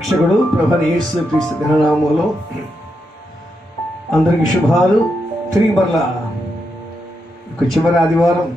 రక్షకుడు ప్రభని యేసు క్రీస్తు దిననామంలో అందరికి శుభాలు. తిరిగి మరలా ఒక చివరి ఆదివారం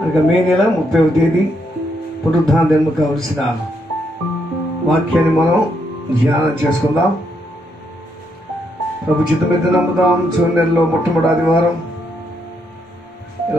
అనగా మే నెల ముప్పైవ తేదీ పునరుద్ధాన జన్మ కావలసిన వాక్యాన్ని మనం ధ్యానం చేసుకుందాం. ప్రభు చిత్తమిద్ద నమ్ముదాం. జూన్ నెలలో మొట్టమొదటి ఆదివారం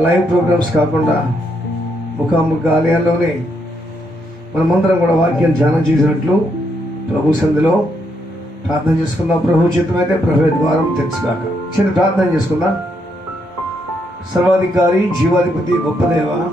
లైవ్ ప్రోగ్రామ్స్ కాకుండా ముఖాముఖి ఆలయాల్లోనే మనమందరం కూడా వాక్యాన్ని ధ్యానం చేసినట్లు ప్రభు సంధిలో ప్రార్థన చేసుకుందాం. ప్రభు చిత్తమైతే ప్రభు ద్వారం తెలుసుగాక చిన్న ప్రార్థన చేసుకుందాం. సర్వాధికారి జీవాధిపతి గొప్పదేవ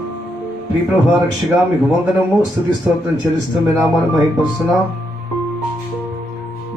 ప్రీప్రభారక్షగా మీకు వందనము స్థుతి స్తోత్రం చెల్లిస్తూ మీ నామాన్ని మహిపరుస్తున్నాం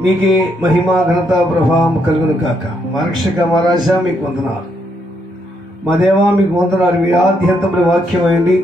మీకే మహిమ ఘనత ప్రభావం కలుగును కాక మా రక్షక మా రాజా మీకు వందనాలు. మా దేవా మీకు వందనాలు. మీ ఆద్యంతంలో వాక్యమైంది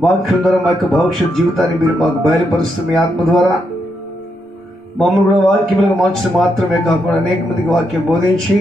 వాక్యం ద్వారా మా యొక్క భవిష్యత్ జీవితాన్ని మీరు మాకు బయలుపరుస్తూ మీ ఆత్మ ద్వారా మమ్మల్ని కూడా వాక్యములకు మార్చడం మాత్రమే కాకుండా అనేక మందికి వాక్యం బోధించి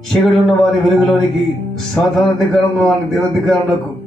చీకటిలో వారి వెలుగులోనికి సాధారణ వారి దేవధికారంలోకి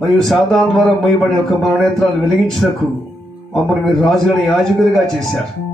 మరియు సాధారణ ద్వారా మొయ్యబడిన యొక్క మరణేత్రాలు వెలిగించినకు మమ్మల్ని మీరు రాజులను యాజకులుగా చేశారు.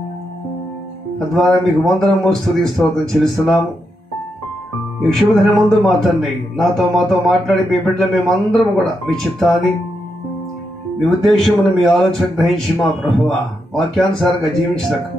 తద్వారా మీకు వందనం మోస్తూ తీసుకోవద్దని చెల్లిస్తున్నాము. ఈ శుభదిన ముందు మా తండ్రి నాతో మాతో మాట్లాడి మీ బిడ్డలు మేమందరం కూడా మీ చిత్తాన్ని మీ ఉద్దేశమును మీ ఆలోచన గ్రహించి మా ప్రభువ వాక్యానుసారంగా జీవించటకు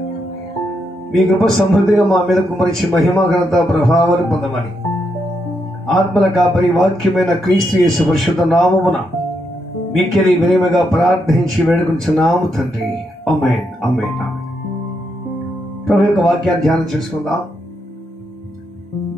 మీ కృప సమృద్ధిగా మా మీద కుమరించి మహిమ ఘనత ప్రభావాలు పొందమని. ఆత్మల కాపరి వాక్యమైన క్రీస్తు యేసు పరిశుద్ధ నామమున మీకెళ్ళి వినిమగా ప్రార్థించి వేడుకుంటున్నాము తండ్రి. అమ్మేన్ అమ్మేన్ అమ్మేన్ ప్రభు యొక్క వాక్యాన్ని ధ్యానం చేసుకుందాం.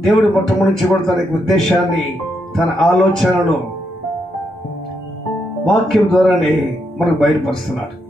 దేవుడు మొట్టమొదటి కూడా తన ఉద్దేశాన్ని తన ఆలోచనను వాక్యం ద్వారానే మనకు బయలుపరుస్తున్నాడు.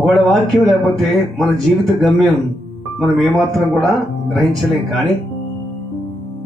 ఒకవేళ వాక్యం లేకపోతే మన జీవిత గమ్యం మనం ఏమాత్రం కూడా గ్రహించలేం. కానీ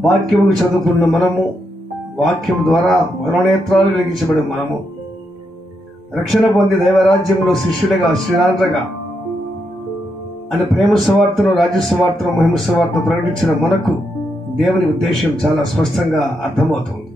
వాక్యము చదువుకున్న మనము వాక్యం ద్వారా మనోనేత్రాలు వెలిగించబడిన మనము రక్షణ పొంది దైవరాజ్యంలో శిష్యులుగా శ్రీరాంధ్రగా అని ప్రేమ సువార్తను రాజ్య సువార్తను మహిమ సువార్తను ప్రకటించిన మనకు దేవుని ఉద్దేశం చాలా స్పష్టంగా అర్థమవుతుంది.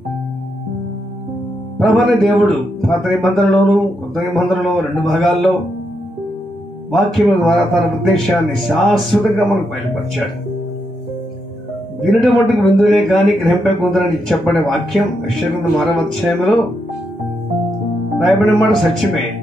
ప్రభాని దేవుడు పాత నిబంధనలోను కొత్త నిబంధనలో రెండు భాగాల్లో వాక్యముల ద్వారా తన ఉద్దేశాన్ని శాశ్వతంగా మనకు బయలుపరిచాడు. వినడం మటుకు విందులే కానీ గ్రహింపే కుందరని చెప్పబడే వాక్యం యశ్వరుడు మరో అధ్యాయంలో రాయబడిన మాట సత్యమే.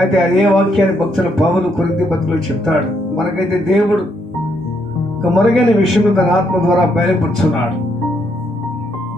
అయితే అదే వాక్యాన్ని భక్తుల పౌలు కొరింది బతులు చెప్తాడు. మనకైతే దేవుడు ఒక మరుగైన విషయం తన ఆత్మ ద్వారా బయలుపరుచున్నాడు.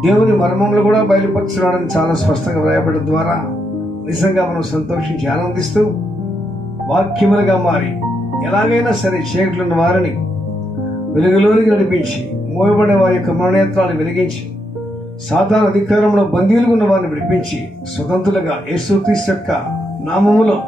దేవుని మర్మంలో కూడా బయలుపరుచున్నాడని చాలా స్పష్టంగా వ్రాయబడడం ద్వారా నిజంగా మనం సంతోషించి ఆనందిస్తూ వాక్యములుగా మారి ఎలాగైనా సరే చీకట్లున్న వారిని వెలుగులోనికి నడిపించి మోయబడిన వారి యొక్క మననేత్రాలు వెలిగించి సాధారణ అధికారంలో బందీలుగా ఉన్న వారిని విడిపించి స్వతంత్రులుగా యేసుక్రీస్తు యొక్క నామములో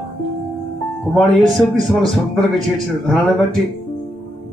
కుమారుడు యేసుక్రీస్తు మన స్వతంత్రంగా చేర్చిన విధానాన్ని బట్టి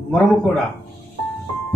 మనము కూడా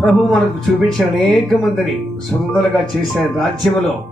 ప్రభు మనకు చూపించిన అనేక మందిని స్వతంత్రంగా చేసిన రాజ్యములో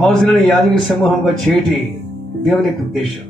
రాజులను యాదగిరి సమూహంగా చేయటి దేవుని యొక్క ఉద్దేశం.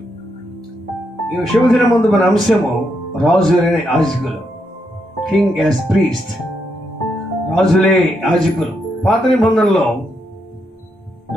ఈ శుభదిన ముందు మన అంశము రాజులైన యాజకులు. కింగ్ యాజ్ ప్రీస్ట్ రాజులే యాజకులు. పాత నిబంధనలో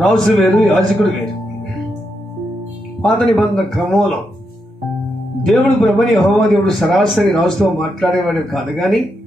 రాజు వేరు యాజకుడు వేరు. పాత నిబంధన క్రమంలో దేవుడు బ్రహ్మని యెహోవా దేవుడు సరాసరి రాజుతో మాట్లాడేవాడు కాదు కానీ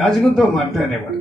యాజకుడితో మాట్లాడేవాడు.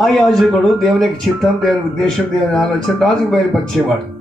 ఆ యాజకుడు దేవుని యొక్క చిత్తం దేవుని ఉద్దేశం దేవుని ఆలోచన రాజుకు బయలుపరిచేవాడు.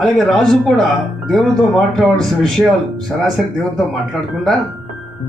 అలాగే రాజు కూడా దేవునితో మాట్లాడాల్సిన విషయాలు సరాసరి దేవునితో మాట్లాడకుండా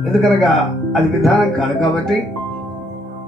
ఎందుకనగా అది విధానం కాదు కాబట్టి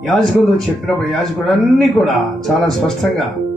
యాజకుడు చెప్పినప్పుడు యాజకుడు అన్ని కూడా చాలా స్పష్టంగా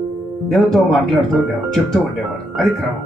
దేవునితో మాట్లాడుతూ ఉండేవాడు చెప్తూ ఉండేవాడు. అది క్రమం.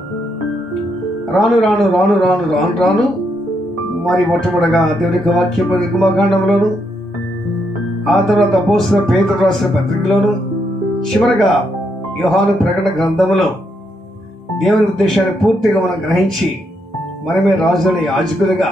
రాను రాను రాను రాను రాను రాను మరి మొట్టమొదటిగా దేవుని యొక్క వాక్యం నిగమకాండంలోను ఆ తర్వాత పోస్తున్న పేదలు రాసిన పత్రికలోను చివరగా యోహాను ప్రకటన గ్రంథములో దేవుని ఉద్దేశాన్ని పూర్తిగా మనం గ్రహించి మనమే రాజులని యాజకులుగా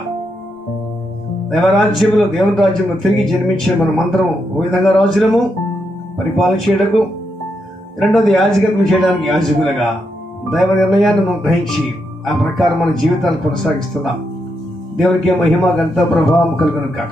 దైవరాజ్యంలో దేవుని రాజ్యంలో తిరిగి జన్మించే మనమందరం ఓ విధంగా రాజులము పరిపాలన చేయడకు రెండోది యాజకత్వం చేయడానికి యాజకులుగా దైవ నిర్ణయాన్ని మనం గ్రహించి ఆ ప్రకారం మన జీవితాలు కొనసాగిస్తున్నాం. దేవునికి మహిమ గంత ప్రభావం కలుగును కాక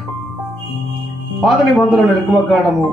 పాత నిబంధనలు నిర్గమకాండము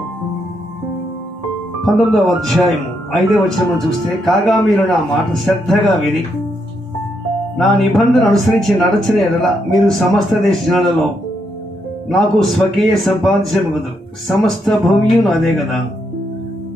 పంతొమ్మిదవ అధ్యాయము ఐదవ వచనం చూస్తే కాగా మీరు నా మాట శ్రద్ధగా విని నా నిబంధన అనుసరించి నడచిన ఎడల మీరు సమస్త దేశ జనాలలో నాకు స్వకీయ సంపాదించగలదు సమస్త భూమి నాదే కదా.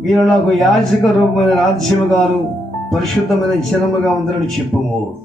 మీరు నాకు యాజక రూపమైన రాజ్యము గారు పరిశుద్ధమైన జనముగా ఉందని చెప్పుము.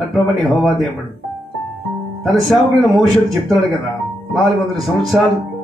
కట్రమని హోవా దేవుడు. తన సేవకుడైన మోషకు చెప్తున్నాడు కదా నాలుగు వందల సంవత్సరాలు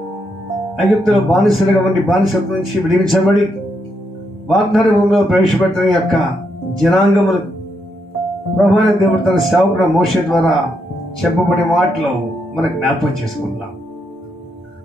ఐగుప్తులో బానిసలుగా ఉండి బానిసత్వం నుంచి విడిపించబడి వాగ్దాన భూమిలో ప్రవేశపెట్టిన యొక్క జనాంగములకు ప్రభాని దేవుడు తన సేవకుడు మోష ద్వారా చెప్పబడే మాటలు మనం జ్ఞాపకం చేసుకుంటున్నాం.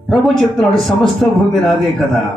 ప్రభు చెప్తున్నాడు సమస్త భూమి నాదే కదా.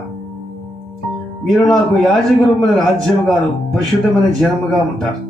మీరు నాకు యాజగురమైన రాజ్యం గారు పరిశుద్ధమైన జనముగా ఉంటారు.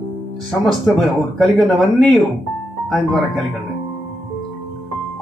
సమస్త కలిగినవన్నీ ఆయన ద్వారా కలిగి ఉన్నాయి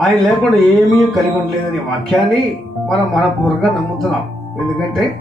ఆయన లేకుండా ఏమీ కలిగి ఉండలేదనే వాక్యాన్ని మనం మనపూర్వకంగా నమ్ముతున్నాం. ఎందుకంటే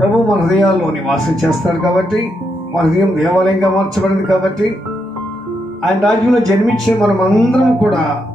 ప్రభు మన హృదయాల్లో నివాసం చేస్తాడు కాబట్టి మన హృదయం దేవాలయంగా మార్చబడింది కాబట్టి ఆయన రాజ్యంలో జన్మించే మనం అందరం కూడా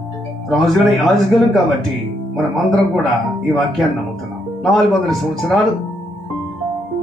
రాజులై యాజకులం కాబట్టి మనం అందరం కూడా ఈ వాక్యాన్ని నమ్ముతున్నాం. నాలుగు వందల సంవత్సరాలు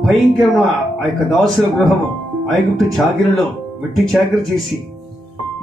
భయంకరమైన ఆ యొక్క దాసుల గృహము ఐగుప్తు చాకిరిలో వెట్టి చాకిరి చేసి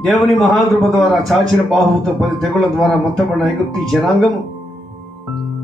దేవుని మహాకృప ద్వారా చాచిన బాహువుతో పది తెగుల ద్వారా మొత్తపడిన ఐగుప్తి జనాంగము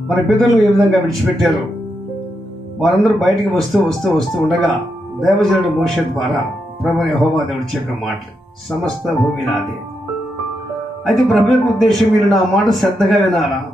మన పితరులు ఏ విధంగా విడిచిపెట్టారు? వారందరూ బయటికి వస్తూ వస్తూ వస్తూ ఉండగా దేవజనుడు మోష ద్వారా ప్రభు యెహోవా దేవుడు చెప్పిన మాటలు సమస్త భూమి నాదే. అయితే ప్రభు యొక్క ఉద్దేశం మీరు నా మాట శ్రద్ధగా వినాలా?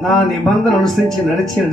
నా నిబంధన అనుసరించి నడిచిన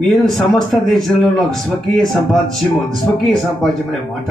మీరు సమస్త దేశంలో నాకు స్వకీయ సంపాద్యము స్వకీయ సంపాద్యం అనే మాట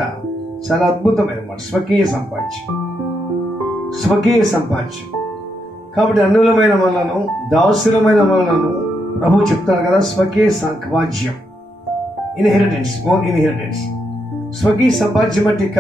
చాలా అద్భుతమైన మాట. స్వకీయ సంపాద్యం. స్వకీయ సంపాద్యం. కాబట్టి అన్నులమైన మనలను దాసులమైన మనలను ప్రభు చెప్తారు కదా స్వకీయ సంపాద్యం. ఇన్హెరిటెన్స్ ఓన్ ఇన్హెరిటెన్స్ స్వకీయ సంపాద్యం అంటే ఇక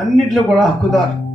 అన్నిట్లో కూడా హక్కుదారు.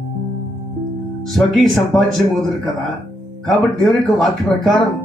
స్వకీయ సంపాద్యం కుదురు కదా. కాబట్టి దేవుని యొక్క వాక్య ప్రకారం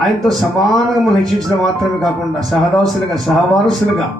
ఆయనతో సమానంగా మనం హెచ్చించడం మాత్రమే కాకుండా సహదాసులుగా సహవారసులుగా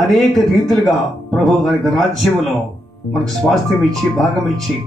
అనేక రీతులుగా ప్రభు తన రాజ్యములో మనకు స్వాస్థ్యం ఇచ్చి భాగం ఇచ్చి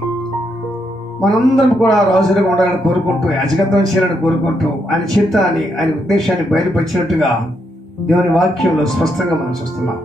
మనందరం కూడా రాజులుగా ఉండాలని కోరుకుంటూ యాజకత్వం చేయాలని కోరుకుంటూ ఆయన చిత్తాన్ని ఆయన ఉద్దేశాన్ని బయలుపరిచినట్టుగా దేవుని వాక్యంలో స్పష్టంగా మనం చూస్తున్నాం.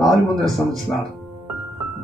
నాలుగు వందల సంవత్సరాలు.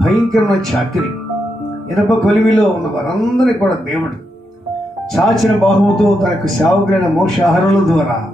భయంకరమైన చాకిరి. ఇనప కొలివిలో ఉన్న వారందరినీ కూడా దేవుడు చాచిన బాహువుతో తనకు సేవకులైన మోక్ష మోక్షాహారుల ద్వారా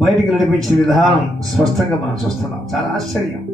బయటికి నడిపించిన విధానం స్పష్టంగా మనం చూస్తున్నాం. చాలా ఆశ్చర్యం.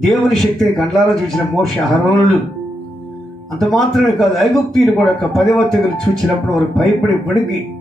దేవుని శక్తిని కండ్లారా చూసిన మోక్షాహారులు అంత మాత్రమే కాదు ఐగుప్తీయులు కూడా యొక్క పదివర్తకులు చూచినప్పుడు వారు భయపడి వణికి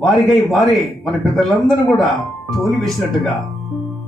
వారికై వారే మన పితరులందరూ కూడా తోలివేసినట్టుగా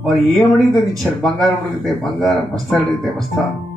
వారు ఏమడిగితే ఇచ్చారు? బంగారం అడిగితే బంగారం వస్త్రాలు అడిగితే వస్తారు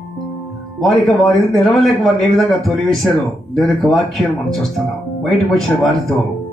వారికి వారి నిలవలేక వారిని ఏ విధంగా తొలివేశారు దేవుని యొక్క వాక్యం మనం చూస్తున్నాం. బయటకు వచ్చిన వారితో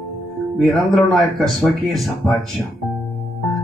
మీరందరూ నా యొక్క స్వకీయ సంపాద్యం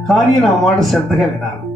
కానీ నా మాట శ్రద్ధగా వినాలి.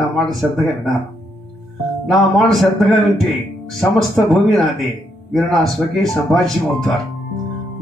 నా మాట శ్రద్ధగా వినాలి. నా మాట శ్రద్ధగా వింటే సమస్త భూమి నాది. మీరు నా స్వకీయ సంపాద్యం అవుతారు.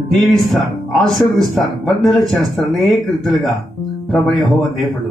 దీవిస్తారు ఆశీర్వదిస్తారు బంధన చేస్తారు అనేక రీతులుగా ప్రభు హోవ దేవుడు.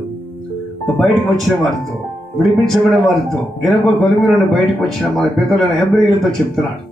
బయటకు వచ్చిన వారితో విడిపించబడిన వారితో ఇనప కొలిమిలను బయటకు వచ్చిన మన పితరులైన హెబ్రిలతో చెప్తున్నాడు.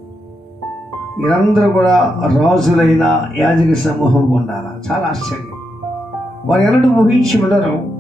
మీరందరూ కూడా రాజులైన యాజక సమూహం ఉండాలా? చాలా ఆశ్చర్యం. వారు ఎన్నడూ ఊహించి ఉండరు.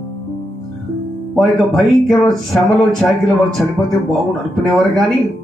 వారి యొక్క భయంకర శ్రమలో చాకిలో వారు చనిపోతే బాగుండు అనుకునేవారు కానీ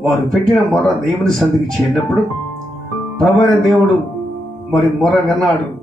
వారు పెట్టిన మొర దేవుని సందికి చేరినప్పుడు ప్రభైన దేవుడు మరి మొర విన్నాడు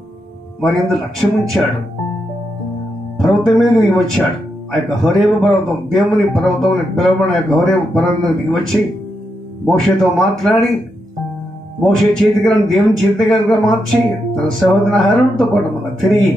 మరి ఎందుకు లక్ష్యం ఉంచాడు దిగి వచ్చాడు. ఆ యొక్క హోరేవ పర్వతం దేవుని పర్వతం పిలవబడిన యొక్క హోరేవ పర్వతం దిగి వచ్చి మోషతో మాట్లాడి మోష చేతికలను దేవుని చేతికలుగా మార్చి తన సహోదర హరణతో పాటు మన తిరిగి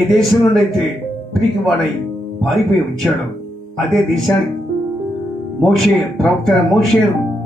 ఏ దేశం నుండి అయితే పిరికి వాడై పారిపోయి వచ్చాడు అదే దేశానికి మోషే ప్రవక్త అయిన మోషే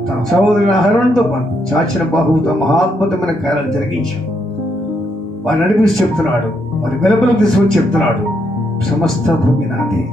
తన సహోదరుల హరణతో పాటు చాచిన బాహువుతో మహాద్భుతమైన కార్యాలు జరిగించాడు. వారు నడిపిస్తూ చెప్తున్నాడు వారి వెలుపలకు తీసుకొని చెప్తున్నాడు. సమస్త భూమి నాది.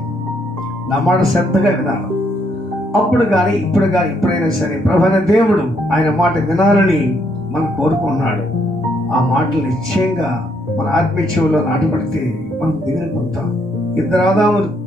నా మాట శ్రద్ధగా వినాలి. అప్పుడు కానీ ఇప్పుడు కానీ ఎప్పుడైనా సరే ప్రభైన దేవుడు ఆయన మాట వినాలని మనం కోరుకున్నాడు. ఆ మాటలు నిశ్చయంగా మన ఆత్మీయ చెవులో నాటబడితే మనం దిగిన పొందుతాం ఇద్దరు ఆదాములు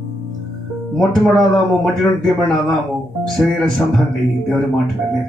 మొట్టమొదటి ఆదాము మట్టి నుండి తీయబడిన ఆదాము శరీర సంబంధి దేవుని మాట వినలేదు.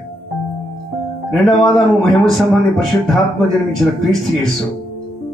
రెండవ ఆదాము మహిమ సంబంధి పరిశుద్ధాత్మ జన్మించిన క్రీస్తు యేసు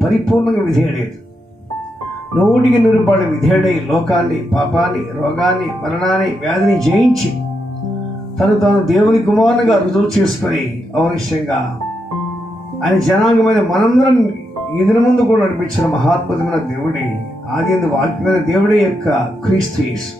పరిపూర్ణంగా విధేయలేదు నూటికి నూరుపాడు విధేయుడై లోకాన్ని పాపాన్ని రోగాన్ని మరణాన్ని వ్యాధిని జయించి తను తాను దేవుని కుమారునిగా రుజువు చేసుకుని అవనిష్టంగా ఆయన జనాంగమైన మనందరం ఎదురు ముందు కూడా నడిపించిన మహాత్ముతమైన దేవుడి ఆది వాక్యమైన దేవుడి యొక్క క్రీస్తు యేసు.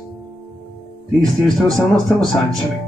క్రీస్తు యేసుతో సమస్తము సాధ్యమే.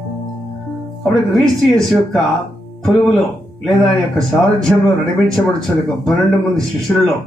అప్పుడు క్రీస్తు యేసు యొక్క పులువులో లేదా ఆయన యొక్క సారథ్యంలో నడిపించబడుచున్న పన్నెండు మంది శిష్యులలో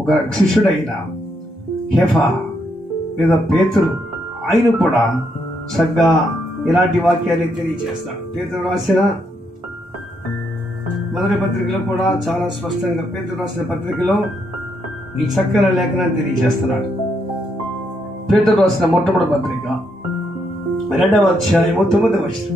ఒక శిష్యుడైన హెఫా లేదా పేతురు ఆయన కూడా సగ్గా ఇలాంటి వాక్యాన్ని తెలియజేస్తాడు పేతురు రాసిన మొదటి పత్రికలో కూడా చాలా స్పష్టంగా పేతురు రాసిన పత్రికలో ఈ చక్కని లేఖనాన్ని తెలియజేస్తున్నాడు పేతురు రాసిన మొట్టమొదటి పత్రిక రెండవ అధ్యాయము తొమ్మిదవ వచనం.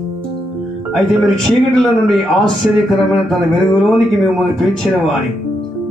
అయితే మీరు చీకటిలో నుండి ఆశ్చర్యకరమైన తన వెలుగులోనికి మిమ్మల్ని పిలిచిన వారి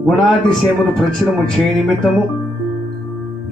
గుణాతిశయమును ప్రచురము చేయ నిమిత్తము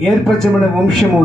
ఏర్పరచబడిన వంశము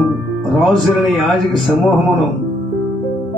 రాజులని యాజక సమూహమును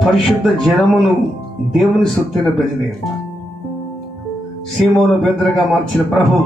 పరిశుద్ధ జనమును దేవుని సొత్తిన ప్రజలే సీమోను పెద్దగా మార్చిన ప్రభు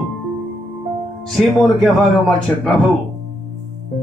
సీమోను కేఫాగా మార్చిన ప్రభు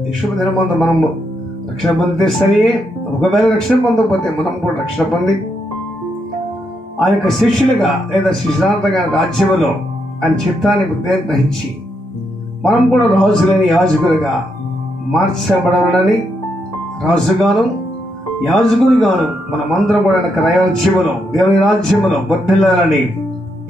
యశుభ శుభదినమందు మనము రక్షణ పొందితే సరే ఒకవేళ రక్షణ పొందకపోతే మనం కూడా రక్షణ పొంది ఆ యొక్క శిష్యులుగా లేదా శిష్యార్థంగా రాజ్యములో ఆయన చిత్తాన్ని ఉదయం గ్రహించి మనం కూడా రాజులని యాజకులుగా మార్చబడవడని రాజుగాను యాజకునిగాను మనమందరం కూడా ఆయన రాజ్యములో దేవుని రాజ్యములో వర్ధిల్లాలని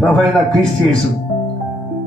ప్రభైన క్రీస్తు యేసు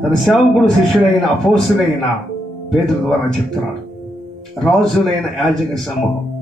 తన సేవకుడు శిష్యుడైన అపోసులైన పేదల ద్వారా చెప్తున్నాడు. రాజులైన యాజక సమూహం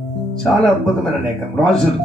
చాలా అద్భుతమైన లేఖం. రాజులు.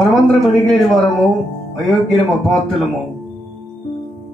మనమందరం మిగిలిన వారము అయోగ్యము పాత్రలము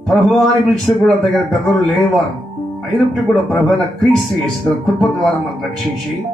ప్రభువాని పిలిచిన కూడా తగిన పెద్దలు లేనివారు. అయినప్పటికీ కూడా ప్రభైన క్రీస్తు చేసిన కృప ద్వారా మనం రక్షించి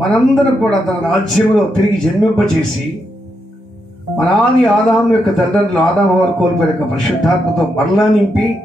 మనందరం కూడా తన రాజ్యంలో తిరిగి జన్మింపచేసి మన ఆది ఆదాం యొక్క తండ్రులు ఆదాం వారు కోల్పోయిన యొక్క పరిశుద్ధాత్మతో మరలా నింపి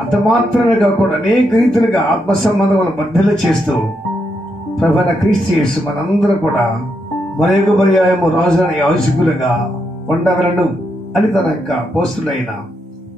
అంత మాత్రమే కాకుండా అనేక రీతిలుగా ఆత్మ సంబంధములను బద్దెలు చేస్తూ ప్రభన క్రీస్తు చేసి మనందరం కూడా మరొక పర్యాయము రాజుల యాజకులుగా ఉండగలను అని తన యొక్క పోస్టులైన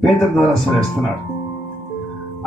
పేదల ద్వారా స్మరిస్తున్నాడు.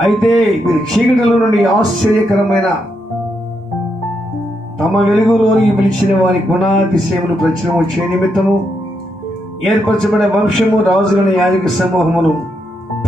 అయితే వీరి చీకటిలో నుండి ఆశ్చర్యకరమైన తమ వెలుగులోని పిలిచిన వారి గుణాతిశయములు ప్రచురము చే నిమిత్తము ఏర్పరచబడిన వంశము రాజులని యాజక సమూహమును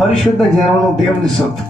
పరిశుద్ధ జనమును దేవుని సొత్తు.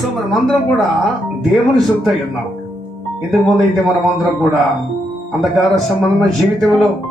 సో మనమందరం కూడా దేవుని సొత్తు అయి ఉన్నాం. ఇంతకు ముందు అయితే మనమందరం కూడా అంధకార సంబంధమైన జీవితంలో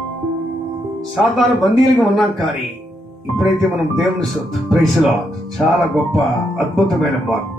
సాధారణ బందీలుగా ఉన్నాం కానీ ఇప్పుడైతే మనం దేవుని సొత్తు. ప్రైస్లో చాలా గొప్ప అద్భుతమైన మార్పు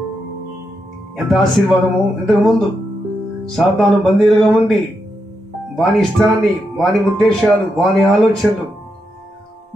ఎంత ఆశీర్వాదము? ఇంతకు ముందు సాతాను బందీలుగా ఉండి వాని ఇష్టాన్ని వాని ఉద్దేశాలు వాని ఆలోచనలు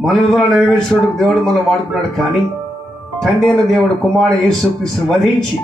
మన ద్వారా నెరవేర్చినట్టు దేవుడు మనం వాడుకున్నాడు కానీ తండ్రి అయిన దేవుడు కుమారుడు యేసుక్రీస్తును వధించి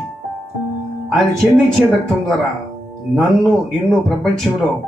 ఆయన చెందించే రక్తం ద్వారా నన్ను నిన్ను ప్రపంచంలో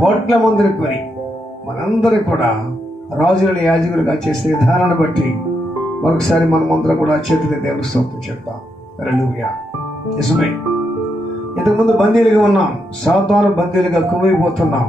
కోట్ల మందిని కొని మనందరూ కూడా రాజుల యాజకులుగా చేసే విధానాన్ని బట్టి మరొకసారి మనమందరం కూడా చేతులు దేవుని స్తోత్రం చెప్తాం. రెండుగా నిజమే ఇంతకుముందు బందీలుగా ఉన్నాం. సాతాను బందీలుగా కుమిపోతున్నాం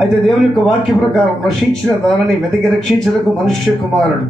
అయితే దేవుని యొక్క వాక్య ప్రకారం రక్షించిన దానిని వెతికి రక్షించడానికి మనుష్య కుమారుడు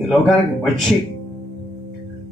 ఈ లోకానికి వచ్చి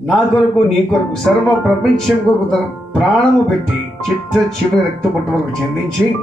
నా కొరకు నీ కొరకు సర్వ ప్రపంచం కొరకు తన ప్రాణము పెట్టి చిత్త చివరి రక్తపట్టు వరకు చెందించి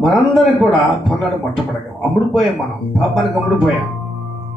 మనందరం కూడా కొన్నాడు మొట్టమొదగా అమ్ముడుపోయాం మనం పాపానికి అమ్ముడుపోయాం.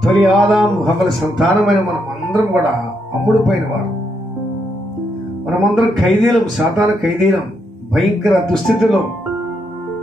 తొలి ఆదాం హవల సంతానమైన మనం అందరం కూడా అమ్ముడుపోయిన వారు. మనమందరం ఖైదీలం సాతాన ఖైదీలం భయంకర దుస్థితిలో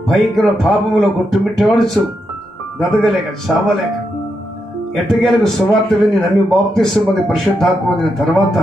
భయంకర పాపములో కొట్టుమిట్టాడుచు బ్రతకలేక చావలేక ఎట్టగేలకు సువార్త విని నమ్మి బాప్తిస్తూ మంది పరిశుద్ధాత్మ పొందిన తర్వాత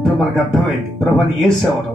ఇప్పుడు మనకు అర్థమైంది. ప్రభుని ఏసేవరు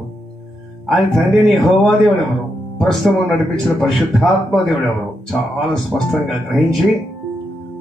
ఆయన తండ్రిని హోవాదేవుడు ఎవరు? ప్రస్తుతం నడిపించిన పరిశుద్ధాత్మ దేవుడు ఎవరు? చాలా స్పష్టంగా గ్రహించి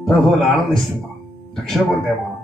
ప్రభువులు ఆనందిస్తున్నాం. రక్షణ పొందే మనం.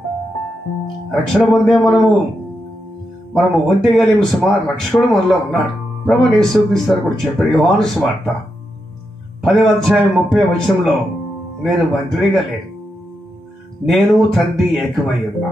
రక్షణ పొందే మనము. మనము ఒంటిగలిమి సుమారు రక్షకుడు మనలో ఉన్నాడు. ప్రభు యేసుక్రీస్తారు కూడా చెప్పాడు యోహాను స్వార్త పదవ అధ్యాయం ముప్పై వచనంలో నేను మంత్రిగా లేను. నేను తండ్రి ఏకమై ఉన్నా.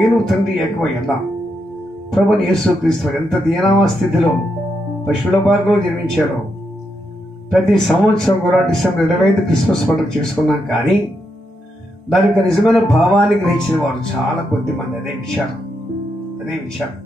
నేను తండ్రి ఏకమై ఉన్నా. ప్రభుని యేసుక్రీస్తు ఎంత దీనామా స్థితిలో పశువుల భాగంలో జన్మించారు ప్రతి సంవత్సరం కూడా డిసెంబర్ ఇరవై ఐదు క్రిస్మస్ పండుగ చేసుకున్నాం కానీ దాని యొక్క నిజమైన భావాన్ని గ్రహించిన వారు చాలా కొద్ది మంది అదే విషయాలు అదే విషయాలు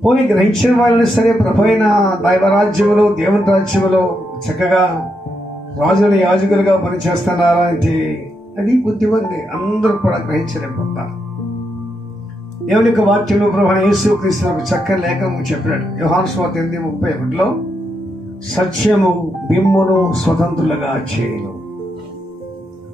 పోనీ గ్రహించిన వాళ్ళని సరే ప్రభైన దైవరాజ్యంలో దేవుని రాజ్యంలో చక్కగా రాజుల యాజకులుగా పనిచేస్తున్నారా అంటే అది కొద్దిమంది అందరూ కూడా గ్రహించలేకపోతారు. దేవుని యొక్క వాక్యంలో ప్రభు యేసు క్రీస్తు చక్కని లేఖనం చెప్పాడు యోహాను స్వాత ఎనిమిది ముప్పై ఒకటిలో సత్యము బిమ్మును స్వతంత్రులుగా చేయను.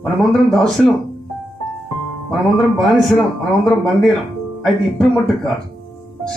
మనమందరం దాసులం మనమందరం బానిసలం మనమందరం బందీలం. అయితే ఇప్పుడు మట్టు కాదు.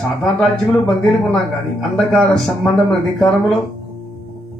సాధారణ రాజ్యంలో బందీలకు ఉన్నాం కానీ అంధకార సంబంధమైన అధికారంలో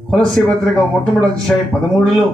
కొలసి పత్రిక మొట్టమొదటి అధ్యాయం పదమూడులో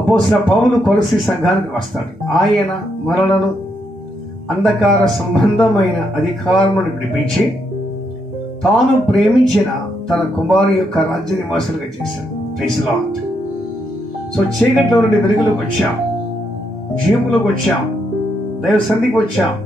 అపోసిన పౌలు కొలసి సంఘానికి వస్తాడు. ఆయన మరణను అంధకార సంబంధమైన అధికారమును విడిపించి తాను ప్రేమించిన తన కుమారు యొక్క రాజ్య నివాసులుగా చేశాడు. సో చీకట్లో నుండి వెలుగులోకి వచ్చాం. జీవులోకి వచ్చాం. దైవ సన్నిధికి వచ్చాం.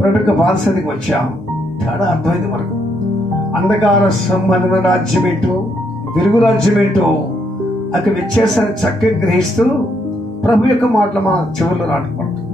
ప్రభుత్వ యొక్క వచ్చాం. తేడా అర్థమైంది మనకు. అంధకార సంబంధమైన రాజ్యం ఏంటో వెలుగు రాజ్యం ఏంటో అక్కడ వ్యత్యాసాన్ని చక్కగా గ్రహిస్తూ ప్రభు యొక్క మాటలు మన చెవుల్లో నాటుకుంటాం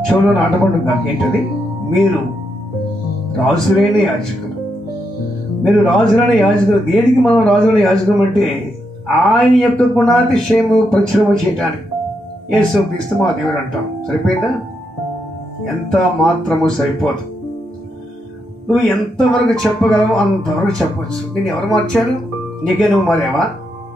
చెవులో నాటకుండా నాకేంటది? మీరు రాజులైన యాజకులు. మీరు రాజులైన యాజకులు. దేనికి మనం రాజులైన యాజకులం అంటే ఆయన యొక్క గుణాతిశయము ప్రచురము చేయటానికి. యేసు క్రీస్తు మా దేవుడు అంటాం. సరిపోయిందా? ఎంత మాత్రము సరిపోదు. నువ్వు ఎంతవరకు చెప్పగలవు అంతవరకు చెప్పవచ్చు నేను ఎవరు మార్చారు? నీకే నువ్వు మారేవా?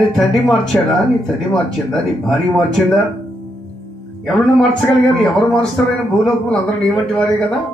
నీ తండ్రి మార్చాడా? నీ తండ్రి మార్చిందా? నీ భార్య మార్చిందా? ఎవరిని మార్చగలిగారు? ఎవరు మారుస్తారైన భూలోకములు అందరూ నీ వారే కదా?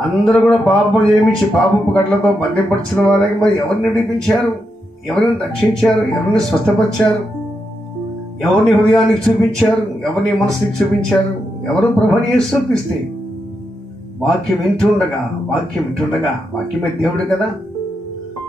అందరూ కూడా పాపం చేయించి పాపపు గట్లతో బంధింపరిచిన వారే. మరి ఎవరిని విడిపించారు ఎవరిని రక్షించారు? ఎవరిని స్వస్థపరిచారు? ఎవరిని హృదయానికి చూపించారు? ఎవరిని మనసుకి చూపించారు? ఎవరు ప్రభని యేసుక్రీస్తే వాక్యం వింటుండగా వాక్యం వింటుండగా వాక్యమే దేవుడు కదా?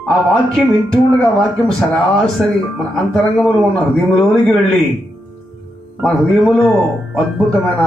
ఆ వాక్యం వింటుండగా వాక్యం సరాసరి మన అంతరంగంలో ఉన్న హృదయంలోనికి వెళ్ళి మన హృదయములో అద్భుతమైన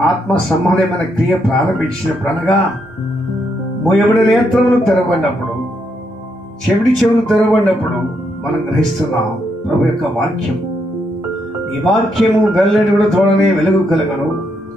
ఆత్మ సంబంధమైన క్రియ ప్రారంభించినప్పుడు అనగా మోయబడి నేత్రములు తెరవబడినప్పుడు చెవిడి చెవులు తెరవబడినప్పుడు మనం గ్రహిస్తున్నాం ప్రభు యొక్క వాక్యం. ఈ వాక్యము వెల్లడి కూడా తోడనే వెలుగు కలగను.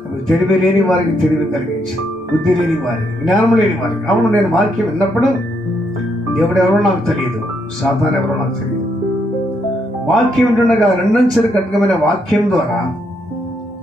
అవి తెలివి లేని వారికి తెలివి కలిగించు బుద్ధి లేని వారికి జ్ఞానం లేని వారికి. అవును నేను వాక్యం విన్నప్పుడు దేవుడు ఎవరో నాకు తెలియదు సాతాన్ ఎవరో నాకు తెలియదు. వాక్యం ఉంటుండగా రెండంచెల కట్టకమైన వాక్యం ద్వారా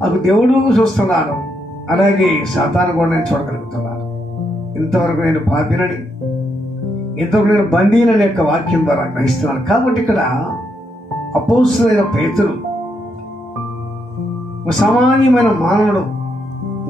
నాకు దేవుడు చూస్తున్నాను అలాగే సాతాను కూడా నేను చూడగలుగుతున్నాను. ఇంతవరకు నేను పాపినని ఇంతవరకు నేను బందీనని యొక్క వాక్యం ద్వారా గ్రహిస్తున్నాను. కాబట్టి ఇక్కడ అపోస్తులైన పేతులు సామాన్యమైన మానవుడు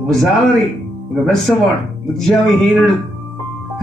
ఒక జాలరి ఒక వెస్సవాడు విద్యావిహీనుడు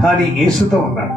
కానీ యేసుతో ఉన్నాడు.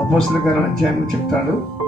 అపోస్తుల గారు అధ్యాయం చెప్తాడు.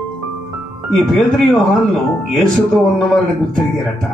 ఈ పేదరి యోహాన్లో యేసుతో ఉన్న వాళ్ళని గుర్తిరిగారట.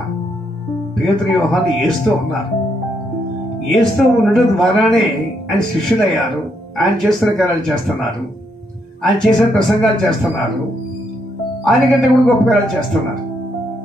పేదరి యోహాన్ని యేసుతో ఉన్నారు. యేసుతో ఉండటం ద్వారానే ఆయన శిష్యులయ్యారు. ఆయన చేస్తున్న కార్యాలు చేస్తున్నారు. ఆయన చేసిన ప్రసంగాలు చేస్తున్నారు. ఆయన కంటే కూడా గొప్ప కార్యాలు చేస్తున్నారు.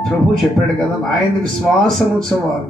ప్రభు చెప్పాడు కదా ఆయన విశ్వాసం ఉంచేవారు.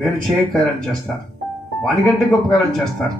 నేను చేయ కార్యాలు చేస్తారు. వానికంటే గొప్ప కార్యాలు చేస్తారు.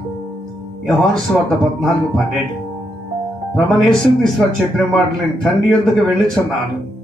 యోహాను స్వార్థ పద్నాలుగు పన్నెండు. ప్రభనేశ్వర చెప్పిన మాటలు నేను తండ్రి ఎందుకు వెళ్ళుచున్నాను?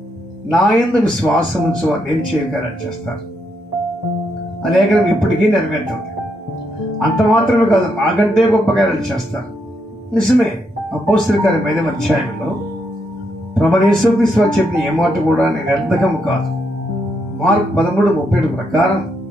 నా ఎందుకు శ్వాసం ఉంచు నేను చేయగలని చేస్తాను. చేస్తారు ఇప్పటికీ నెరవేరుతుంది. అంత మాత్రమే కాదు నాకంటే గొప్ప కార్యాలు చేస్తారు నిజమే అపోస్తుల కార్యం ఐదవ అధ్యాయంలో ప్రభనేశ్వర చెప్పిన ఏ మాట కూడా నేను అర్థకం కాదు. మార్క్ పదమూడు ముప్పై ఏడు ప్రకారం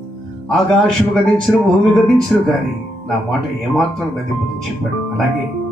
ఆకాశము గదించిన భూమి గదించిన కానీ నా మాట ఏమాత్రం గదింపు చెప్పాడు. అలాగే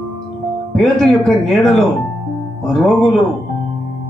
పేద యొక్క నీడలో రోగులు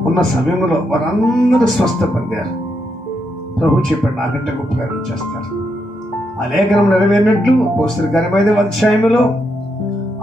ఉన్న సమయంలో వారందరూ స్వస్థ పొందారు. ప్రభు చెప్పాడు నాకంటే గొప్ప కార్యం చేస్తారు. ఆ లేఖనం నెరవేరినట్లు పోస్తున్న ఘనమైన అధ్యాయంలో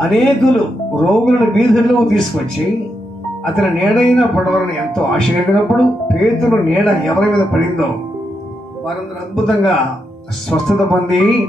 అనేకులు రోగులను వీధుల్లో తీసుకొచ్చి అతని నీడైన పడవలను ఎంతో ఆశ పేతులు నీడ ఎవరి మీద పడిందో వారందరూ అద్భుతంగా స్వస్థత పొంది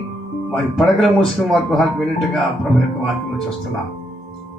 వారి పడగల మూసుకుని వారి గృహాలకు వెళ్ళినట్టుగా ప్రభు యొక్క వాక్యం చూస్తున్నాం.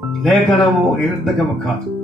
లేఖనము నిరుద్ధకము కాదు.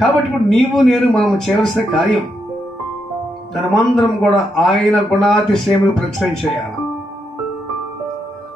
కాబట్టి ఇప్పుడు నీవు నేను మనము చేయవలసిన కార్యం మనమందరం కూడా ఆయన గుణాతిశయములు ప్రచురం చేయాలి?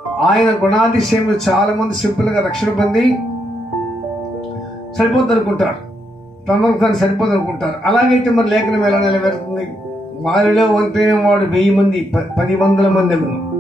ఆయన గుణాతిశయములు చాలా మంది సింపుల్గా రక్షణ పొంది సరిపోద్ది అనుకుంటారు తను తాను సరిపోదు అనుకుంటారు అలాగైతే మరి లేఖనం ఎలా నెలవేరుతుంది వారిలో వంతైన వాడు వెయ్యి మంది పది వందల మంది అగును.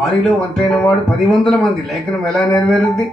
వారిలో వంతైన వాడు పది వందల మంది. లేఖనం ఎలా నెరవేరుద్ది?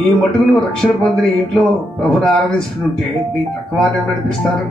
నీ మటుకు నువ్వు రక్షణ పొందిన ఇంట్లో ప్రభుని ఆరాధిస్తుంటే నీ తక్కువ నడిపిస్తారు?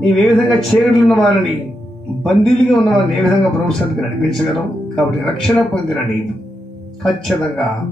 నీవు ఏ విధంగా చీకట్లున్న వారిని బందీలుగా ఉన్న వారిని ఏ విధంగా ప్రభుత్వానికి నడిపించగలవు? కాబట్టి రక్షణ పొందిన నీవు ఖచ్చితంగా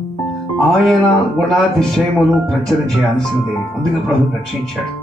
ఆయన గుణాతిశయములు ప్రచారం చేయాల్సిందే. అందుకే ప్రభు రక్షించాడు.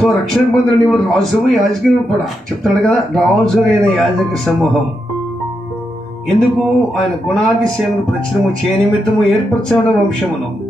సో రక్షణ పొందిన నీవు రాజు యాజకులు కూడా చెప్తున్నాడు కదా రాజు అయిన యాజక సమూహం. ఎందుకు ఆయన గుణాతిశయములు ప్రచురము చే నిమిత్తము ఏర్పరచడం వంశమును?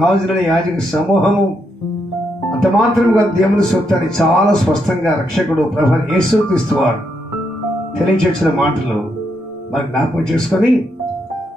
రాజులైన యాజక సమూహము అంత మాత్రంగా దేవుని సొత్తని చాలా స్పష్టంగా రక్షకుడు ప్రభు యేసుక్రీస్తు తెలియచేసిన మాటలు మరి జ్ఞాపకం చేసుకొని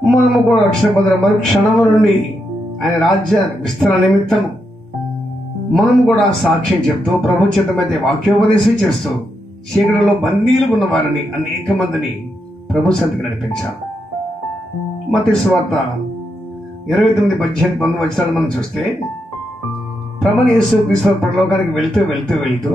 మనము కూడా రక్షణ పొందిన మరి క్షణము నుండి ఆయన రాజ్య విస్తరణ నిమిత్తము మనము కూడా సాక్ష్యం చెప్తూ ప్రభుత్వమైతే వాక్యోపదేశం చేస్తూ చీకటిలో బందీలు ఉన్న వారిని అనేక మందిని ప్రభు సంతికి నడిపించాలి మత స్వార్త ఇరవై తొమ్మిది పద్దెనిమిది పంతొమ్మిది వచ్చాడు మనం చూస్తే ప్రభు యేసు క్రీస్తు పరలోకానికి వెళ్తూ వెళ్తూ వెళ్తూ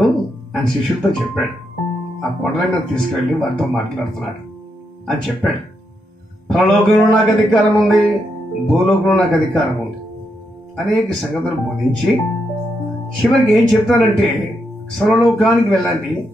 ఆయన శిష్యులతో చెప్పాడు. ఆ కొండల మీద తీసుకెళ్ళి వారితో మాట్లాడుతున్నాడు. అని చెప్పాడు పరలోకంలో నాకు అధికారం ఉంది భూలోకంలో నాకు అధికారం ఉంది. అనేక సంగతులు బోధించి చివరికి ఏం చెప్తానంటే సర్వలోకానికి వెళ్ళండి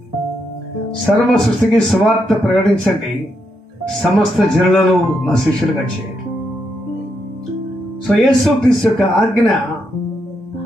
సర్వ సృష్టికి స్వార్థ ప్రకటించండి సమస్త జనులను నా శిష్యులుగా చేయండి. సో యేసు క్రీస్తు యొక్క ఆజ్ఞ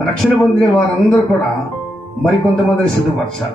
రక్షణ పొందిన వారందరూ కూడా మరికొంతమందిని సిద్ధపరచాలి.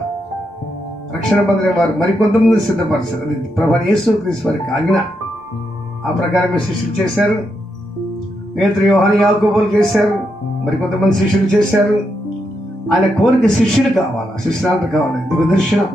రక్షణ పొందిన వారు మరికొంతమందిని సిద్ధపరచాలి. అది ప్రభా యేసు క్రీస్తు వారికి ఆజ్ఞ. ఆ ప్రకారమే శిష్యులు చేశారు. పేతురు యోహాని యాకోబులు చేశారు. మరికొంతమంది శిష్యులు చేశారు. ఆయన కోరిక శిష్యులు కావాలా. శిష్యులంతా కావాలి. ఎందుకు దర్శనం?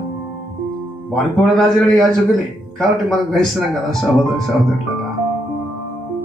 వారు కూడా రాజులని యాజకులే. కాబట్టి మనం గ్రహిస్తున్నాం కదా సహోదరు సహోదరులరా.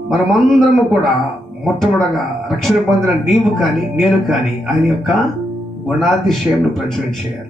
మనమందరము కూడా మొట్టమొదటగా రక్షణ పొందిన నీవు కానీ నేను కానీ ఆయన యొక్క గుణాతిశయంను ప్రచురం చేయాలి?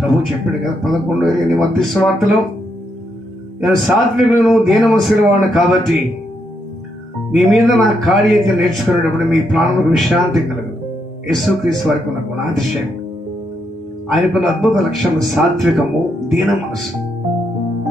ప్రభు చెప్పాడు కదా పదకొండు ఎనిమిది మధ్య వార్తలో నేను సాత్వికులను దీనమసిన కాబట్టి మీ మీద నా ఖాళీ అయితే నేర్చుకునేటప్పుడు మీ ప్రాణములకు విశ్రాంతి కలగదు యేసుక్రీస్తు వారికి ఉన్న గుణాతిశయం. ఆయనకున్న అద్భుత లక్ష్యం సాత్వికము దీన మనసు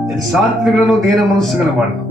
నేను సాత్వికులను దీన మనసు గలవాడు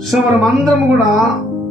సో మనం అందరం కూడా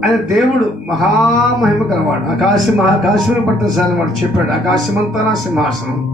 ఆయన దేవుడు మహామహిమ గలవాడు. ఆకాశం మహాకాశం పట్టసారి వాడు చెప్పాడు. ఆకాశమంతా నా సింహాసనం.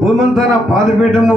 భూమంతా నా పాదపీఠము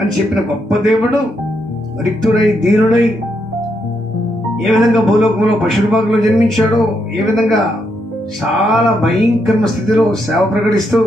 అని చెప్పిన గొప్ప దేవుడు రిక్తుడై దీనుడై ఏ విధంగా భూలోకంలో పశుభాగంలో జన్మించాడో ఏ విధంగా చాలా భయంకరమైన స్థితిలో సేవ ప్రకటిస్తూ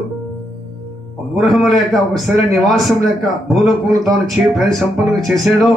గృహము లేక ఒక స్థిర నివాసం లేక భూలోకములు తాను చే పని సంపన్నంగా చేసాడో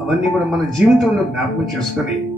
అవన్నీ కూడా మన జీవితంలో జ్ఞాపకం చేసుకొని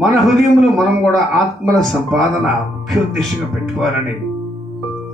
మన హృదయంలో మనం కూడా ఆత్మల సంపాదన ముఖ్యోద్దేశంగా పెట్టుకోవాలని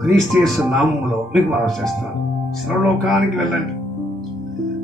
క్రీస్తు నామంలో మీకు మనం చేస్తాను. సర్వలోకానికి వెళ్ళండి.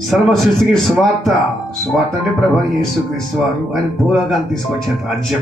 సర్వ సృష్టికి సువార్త సువార్త అంటే ప్రభావం యేసు క్రీస్తు వారు ఆయన భూలోకాన్ని తీసుకొచ్చే రాజ్యం.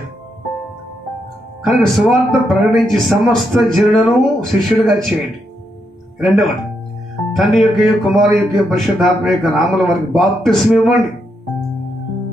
కనుక సువార్త ప్రకటించి సమస్త జీర్ణను శిష్యుడిగా చేయండి. రెండవది తండ్రి యొక్క కుమారు యొక్క పరిశుద్ధాత్మ యొక్క నామల వారికి బాప్తిస్మ ఇవ్వండి.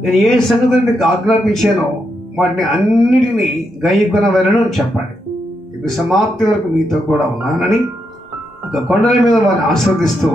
నేను ఏ సంగతి నీకు ఆజ్ఞాపించానో వాటిని అన్నిటినీ గయ్యకున్న వెళ్ళను చెప్పండి. ఇక సమాప్తి వరకు మీతో కూడా ఉన్నానని ఒక కొండల మీద వారిని ఆస్వాదిస్తూ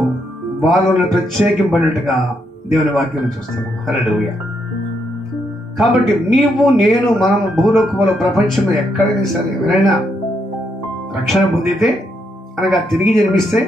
వాళ్ళని ప్రత్యేకింపడినట్టుగా దేవుని వాక్యం చూస్తున్నాం. హరడుయ కాబట్టి నీవు నేను మనం భూలోకంలో ప్రపంచంలో ఎక్కడైనా సరే ఎవరైనా రక్షణ పొందితే అనగా తిరిగి జన్మిస్తే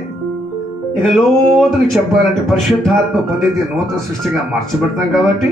ఇక లోతుకు చెప్పాలంటే పరిశుద్ధాత్మ పొందేది నూతన సృష్టిగా మార్చబడతాం కాబట్టి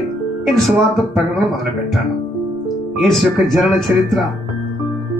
ఇక సువార్త ప్రకటన మొదలుపెట్టాను. యేసు యొక్క జనన చరిత్ర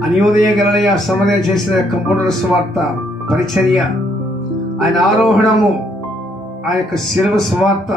అన్యోదయ గణనయ సమదయ చేసిన కంప్యూటర్ సువార్త పరిచర్య ఆయన ఆరోహణము ఆయన యొక్క శిలువ సువార్త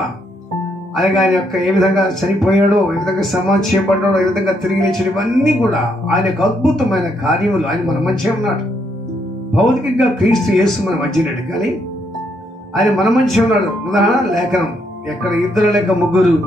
అలాగే ఆయన యొక్క ఏ విధంగా చనిపోయాడో ఏ విధంగా సమాధి చేయబడ్డాడో ఏ విధంగా తిరిగి లేచాడు ఇవన్నీ కూడా ఆయన యొక్క అద్భుతమైన కార్యములు ఆయన మన మంచిగా ఉన్నాడు. భౌతికంగా క్రీస్తు యేసు మన మధ్య కానీ ఆయన మన మధ్య ఉన్నాడు. ఉదాహరణ లేఖనం. ఎక్కడ ఇద్దరు లేక ముగ్గురు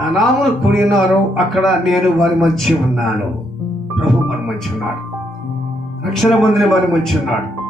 నా నామను కూడి ఉన్నారో అక్కడ నేను వారి మధ్య ఉన్నాను. ప్రభు మన మధ్య ఉన్నాడు. రక్షణ పొందిన వారి మధ్య ఉన్నాడు.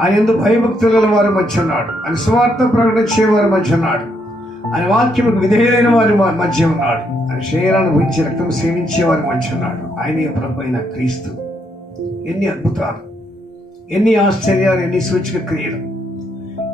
ఆయన ఎందుకు భయభక్తుల వారి మధ్య ఉన్నాడు. ఆయన స్వార్థ ప్రకటించే వారి మధ్య ఉన్నాడు. ఆయన వాక్యముకు విధేయులైన వారి మధ్య ఉన్నాడు. ఆయన శరీరాన్ని ఉంచి రక్తం సేవించే వారి మధ్య ఉన్నాడు. ఆయనే ప్రభు అయిన క్రీస్తు. ఎన్ని అద్భుతాలు. ఎన్ని ఆశ్చర్యాలు ఎన్ని సూచక క్రియలు.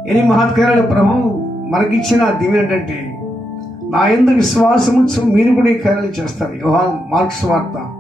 ఎన్ని మహత్కారాలు ప్రభు మనకిచ్చిన దీవెన ఏంటంటే నా ఎందుకు విశ్వాసం మీరు కూడా ఈ కార్యాలు చేస్తారు. యోహాన్ మార్క్స్ వార్త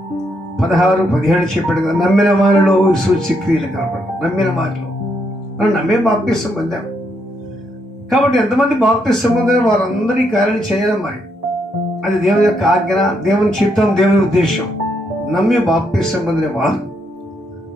పదహారు పదిహేడు చెప్పాడు కదా నమ్మిన వారిలో సూచక క్రియలు కనపడదు నమ్మిన వారిలో. మనం నమ్మే బాప్తిష్టం పొందాం. కాబట్టి ఎంతమంది బాప్తిష్టం పొందిన వారందరి కార్యాలు చేయాలి మరి. అది దేవుని యొక్క ఆజ్ఞ దేవుని చిత్తం దేవుని ఉద్దేశం. నమ్మి బాప్తిష్టం పొందిన వారు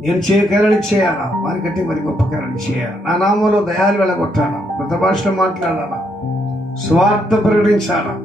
నేను చేయగలని చేయాలా? వారికంటే మరి గొప్ప కార్యాలు చేయాలి? నా నామంలో దయాలు వెళ్ళగొట్టాలా కొత్త భాషలో మాట్లాడాలా? స్వార్థ ప్రకటించాలా?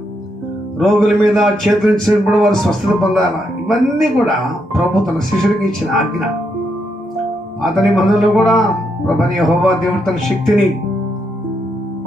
రోగుల మీద చేతులించినప్పుడు వారు స్వస్థత పొందాలా? ఇవన్నీ కూడా ప్రభు తన శిష్యుడికి ఇచ్చిన ఆజ్ఞ. అతని బంధువులు కూడా ప్రభని యెహోవా దేవుడు తన శక్తిని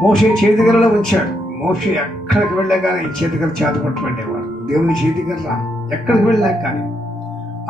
మోషే చేతికరలో ఉంచాడు. మోషే ఎక్కడికి వెళ్ళా కానీ ఈ చేతికర చేత పెట్టేవాడు దేవుని చేతికర్ర ఎక్కడికి వెళ్ళాక కానీ.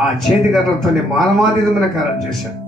ఆ చేతి చేతికర్రతోనే మానవాతీతమైన కార్యం చేశాడు.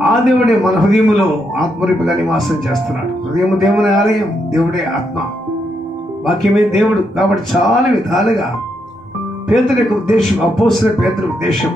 ఆ దేవుడే మన హృదయములో ఆత్మరూపిగా నివాసం చేస్తున్నాడు. హృదయము దేవుని ఆలయం దేవుడే ఆత్మ. వాక్యమే దేవుడు. కాబట్టి చాలా విధాలుగా పేదల యొక్క ఉద్దేశం అపోసిన పేదల ఉద్దేశం.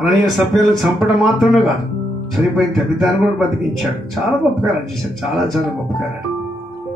అననీయ సభ్యులను చంపడం మాత్రమే కాదు చనిపోయిన తగ్గితాన్ని కూడా బ్రతికించాడు. చాలా గొప్ప కార్యాలు చేశాడు. చాలా చాలా గొప్ప కార్యాలు.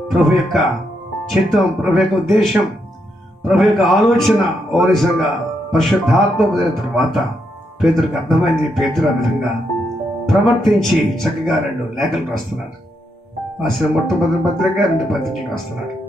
ప్రభు యొక్క చిత్తం ప్రభు యొక్క ఉద్దేశం ప్రభు యొక్క ఆలోచన ఓ నిజంగా పరిశుద్ధాత్మ పొందిన తర్వాత పేదరికి అర్థమైంది పేదరు ఆ విధంగా ప్రవర్తించి చక్కగా రెండు లేఖలు రాస్తున్నాడు. రాసిన మొట్టమొదటి పత్రిక రెండు పత్రికలు రాస్తున్నాడు.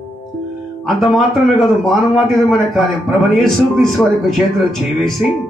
అంత మాత్రమే కాదు మానవాతీతమైన కార్యం ప్రభనేసు యేసుక్రీస్తు చేతిలో చేవేసి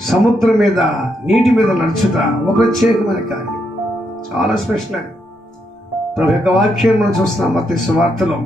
సముద్రం మీద నీటి మీద నడుచుట ఒక ప్రత్యేకమైన కార్యం. చాలా స్పెషల్ అది. ప్రభు యొక్క వాక్యం మనం చూస్తున్నాం మత సువార్తలో.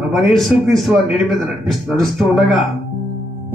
ప్రభనేసు యేసుక్రీస్తు వారి నీటి మీద నడిపిస్తూ నడుస్తూ ఉండగా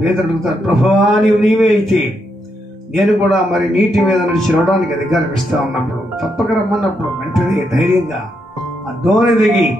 పేదలు అడుగుతారు ప్రభా నీవు నీవే అయితే నేను కూడా మరి నీటి మీద నడిచి రావడానికి అధికారం ఇస్తా ఉన్నప్పుడు తప్పక రమ్మన్నప్పుడు వెంటనే ధైర్యంగా ఆ ధోని దిగి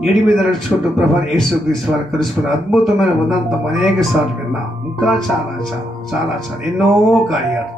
నీటి మీద నడుచుకుంటూ ప్రభా యేసుక్రీస్తు వారు కలుసుకున్న అద్భుతమైన ఉదంతం అనేక సార్లు విన్నాం. ఇంకా చాలా చాలా చాలా చాలా ఎన్నో కార్యాలు.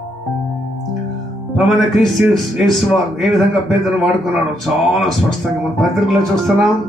ప్రమాణ క్రీస్తు యేసు వారు ఏ విధంగా పేదను వాడుకున్నాడో చాలా స్పష్టంగా మన పత్రికలో చూస్తున్నాం.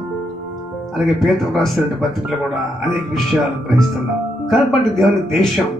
అలాగే పేదలు రాసినటువంటి పత్రికలు కూడా అనేక విషయాలు గ్రహిస్తున్నాం. కాబట్టి దేవుని దేశం.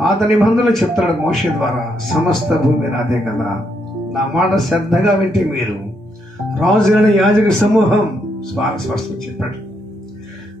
పాత నిబంధనలు చెప్తున్నాడు మోష ద్వారా సమస్త భూమి నాదే కదా. నా మాట శ్రద్ధగా వింటే మీరు. రాజులైన యాజక సమూహం స్వాగ స్పష్టం చెప్పాడు.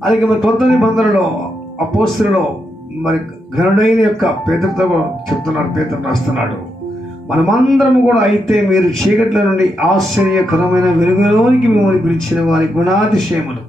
అలాగే మరి కొత్త నిబంధనలో అపోస్తులలో మరి గరుడైన యొక్క పేదలతో కూడా చెప్తున్నాడు పేదలు రాస్తున్నాడు. మనమందరం కూడా అయితే మీరు చీకట్ల నుండి ఆశ్చర్యకరమైన వెలుగులోనికి మిమ్మల్ని పిలిచిన వారి గుణాతిశయములు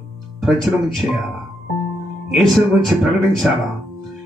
ప్రచురం చేయాలా? యేసు గురించి ప్రకటించాలా?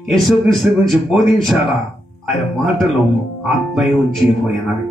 యేసుక్రీస్తు గురించి బోధించాలా? ఆయన మాటలు ఆత్మయం జీవమైనవి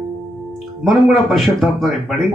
మనం కూడా పరిశుద్ధాత్మ పడి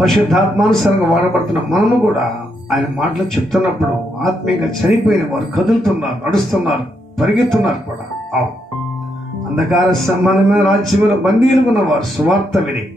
పరిశుద్ధాత్మానుసరంగా వాడబడుతున్న మనము కూడా ఆయన మాటలు చెప్తున్నప్పుడు ఆత్మీయంగా చనిపోయిన వారు కదులుతున్నారు నడుస్తున్నారు పరిగెత్తున్నారు కూడా. అవును. అంధకార సంబంధమైన రాజ్యంలో బందీలు ఉన్నవారు సువార్త విని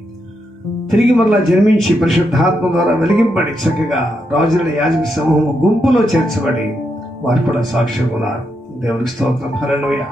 తిరిగి మరలా జన్మించి పరిశుద్ధాత్మ ద్వారా వెలిగింపడి చక్కగా రాజుల యాజక సమూహము గుంపులో చేర్చబడి వారు కూడా సాక్ష్యం ఉన్నారు దేవునికి స్తోత్రం. హరణయ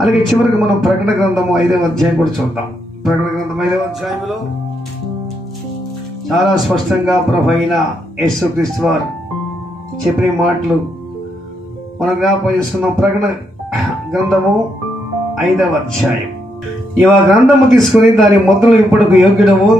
అలాగే చివరికి మనం ప్రకటన గ్రంథము ఐదవ అధ్యాయం కూడా చూద్దాం. ప్రకటన గ్రంథం ఐదవ అధ్యాయంలో చాలా స్పష్టంగా ప్రభు అయిన యేసుక్రీస్తు వారు చెప్పిన మాటలు మనం జ్ఞాపకం చేసుకున్నాం ప్రకటన గ్రంథము ఐదవ అధ్యాయం. ఇవ గ్రంథము తీసుకుని దాని ముద్రలు ఇప్పుడుకు యోగ్యుడము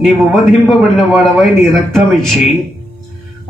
నీవు వధింపబడిన వాడవై నీ రక్తం ఇచ్చి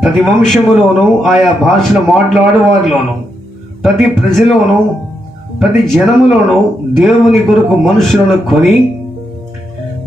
ప్రతి వంశములోను ఆయా భాషలు మాట్లాడువారిలోను ప్రతి ప్రజలోను ప్రతి జనములోను దేవుని కొరకు మనుషులను కొని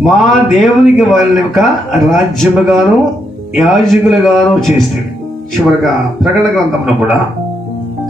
మా దేవునికి వారిని యొక్క రాజ్యముగాను యాజకులుగాను చేస్తే చివరిగా ప్రకటన గ్రంథంలో కూడా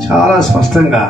చాలా స్పష్టంగా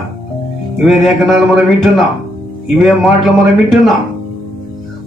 ఇవే లేఖనాలు మనం వింటున్నాం. ఇవే మాటలు మనం వింటున్నాం.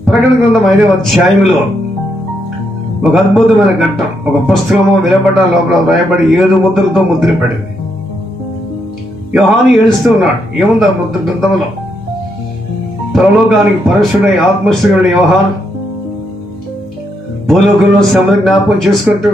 ప్రకటన గ్రంథం ఐదవ అధ్యాయంలో ఒక అద్భుతమైన ఘట్టం ఒక పుస్తకము విలబడ్డ లోపల వ్రాయబడి ఏడు ముద్రలతో ముద్రపడింది యోహాను ఏడుస్తూ ఉన్నాడు ఏముంది ఆ ముద్ర గ్రంథంలో? పరలోకానికి పరశుడై ఆత్మశ్రీయుడైన యోహాను భూలోకంలో శ్రమను జ్ఞాపకం చేసుకుంటూ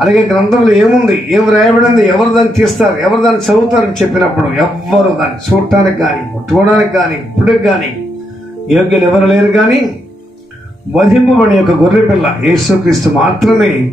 అలాగే గ్రంథంలో ఏముంది? ఏం రాయబడింది? ఎవరు దాన్ని తీస్తారు? ఎవరు దాన్ని చదువుతారని చెప్పినప్పుడు ఎవ్వరు దాన్ని చూడటానికి కానీ ముట్టుకోవడానికి కానీ ఇప్పటికి కానీ యోగ్యులు ఎవరు లేరు కానీ వధింపబడి యొక్క గొర్రె పిల్ల యేసుక్రీస్తు మాత్రమే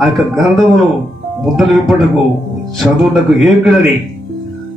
ఆ యొక్క గ్రంథమును ముద్దలు విప్పటకు చదువుటకు యోగ్యుడని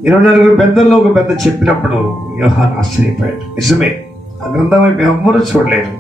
ఇరవై నలుగురు పెద్దల్లో ఒక పెద్ద చెప్పినప్పుడు యోహాన్ ఆశ్చర్యపోయాడు. నిజమే ఆ గ్రంథం వైపు ఎవ్వరూ చూడలేరు.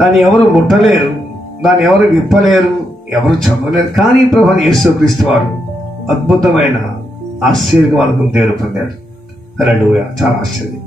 దాన్ని ఎవరు ముట్టలేరు దాన్ని ఎవరు విప్పలేరు ఎవరు చదవలేదు కానీ ప్రభు యేసుక్రీస్తు వారు అద్భుతమైన ఆశ్చర్యవాదకం తేరు పొందాడు. రెండు చాలా ఆశ్చర్యం.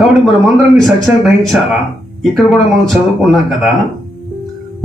కాబట్టి మనమందరం ఈ సత్యాన్ని గ్రహించాలా? ఇక్కడ కూడా మనం చదువుకున్నాం కదా.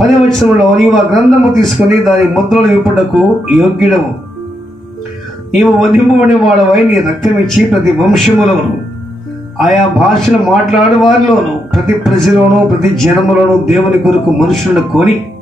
పదే వచనంలో నీవు ఆ గ్రంథము తీసుకుని దాని ముద్రలు విప్పుటకు యోగ్యుడవు. నీవు వధింపబడి వాడవై నీ రక్తం ఇచ్చి ప్రతి వంశములోను ఆయా భాషలు మాట్లాడే వారిలోను ప్రతి ప్రజలోను ప్రతి జనములను దేవుని కొరకు మనుషులను కొని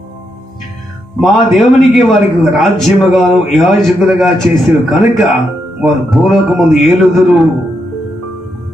మా దేవునికి వారికి రాజ్యముగాను యాజకులుగా చేసిన కనుక వారు భూలోక ముందు ఏలుదురు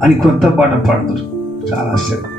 అని కొత్త పాట పాడుతారు చాలా ఆశ్చర్యం.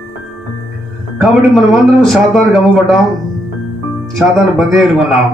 కాబట్టి మనమందరం సాధారణ అమ్మబడ్డాం సాధారణ బందేలు ఉన్నాం.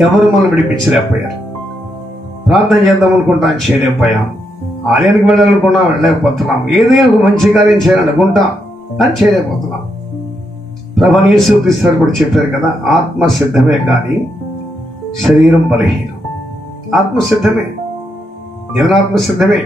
ఎవరు మనం విడిపించలేకపోయారు. ప్రార్థన చేద్దాం అనుకుంటాం చేయలేకపోయాం. ఆలయానికి వెళ్ళాలనుకున్నాం వెళ్ళలేకపోతున్నాం. ఏదైనా ఒక మంచి కార్యం చేయాలనుకుంటాం అని చేయలేకపోతున్నాం. ప్రభు యేసుక్రీస్తు కూడా చెప్పారు కదా ఆత్మ సిద్ధమే కానీ శరీరం బలహీనం. ఆత్మ సిద్ధమే దేవుని సిద్ధమే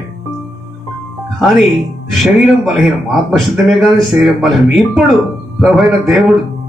కానీ శరీరం బలహీనం. ఆత్మ సిద్ధమే కానీ శరీరం బలహీనం. ఇప్పుడు ప్రభు అయిన దేవుడు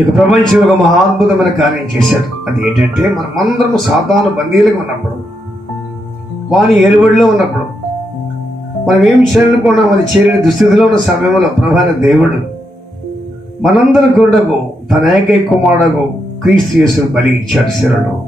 ఇక ప్రపంచంలో ఒక మహాద్భుతమైన కార్యం చేశాడు. అది ఏంటంటే మనమందరం సాధారణ బందీలుగా ఉన్నప్పుడు వాని ఎలుబడిలో ఉన్నప్పుడు మనం ఏం చేయాలనుకున్నాం అది చేరిన దుస్థితిలో ఉన్న సమయంలో ప్రభాన దేవుడు మనందరి కొరకు తన ఏకై కుమారుడు క్రీస్తు యేసును బలి ఇచ్చాడు శిరలో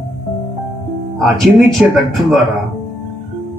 ఆ చిందించే రక్తం ద్వారా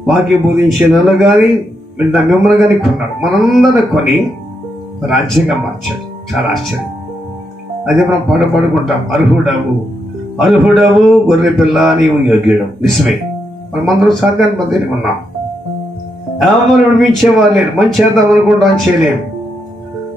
వాక్య బోధించే నన్ను కానీ వింటా మిమ్మల్ని కానీ కొన్నాడు. మనందరిని కొని రాజ్యంగా మార్చాడు. చాలా ఆశ్చర్యం. అదే మనం పడపడుకుంటాం అర్హుడవు అర్హుడవు గొర్రె పిల్ల నీవు యోగ్యుడు నిజమే. అందరం సాధ్యాన్ని మధ్యని ఉన్నాం. ఎవరు విడిపించేవారు లేరు. మంచి చేద్దాం అనుకుంటాం చేయలేము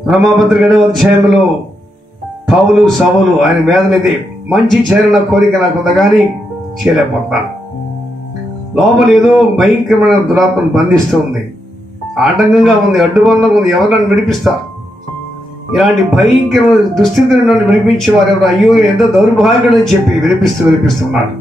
బ్రహ్మపత్రిక ఏడవ అధ్యాయంలో పౌలు సవులు ఆయన వేదనది మంచి చేరిన కోరిక నాకు కానీ చేయలేకపోతాను లోపల ఏదో భయంకరమైన దురాత్మను బంధిస్తుంది ఆటంకంగా ఉంది అడ్డుబంధం ఉంది ఎవరు విడిపిస్తారు? ఇలాంటి భయంకరమైన దుస్థితిని నన్ను విడిపించే వారు ఎవరు? అయ్యో ఎంతో దౌర్భాగ్యం అని చెప్పి వినిపిస్తూ వినిపిస్తున్నాడు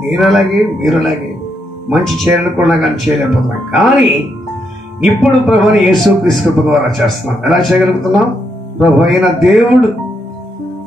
నేను అలాగే మీరు అలాగే. మంచి చేయాలనుకున్నా కానీ చేయలేకపోతున్నాం కానీ ఇప్పుడు ప్రభుని యేసు క్రీస్తు ద్వారా చేస్తున్నాం. ఎలా చేయగలుగుతున్నాం? ప్రభు అయిన దేవుడు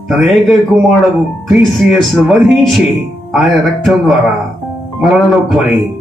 తన ఏకై కుమారుడు క్రీస్తు యేసును వధించి ఆయన రక్తం ద్వారా మరణను కొని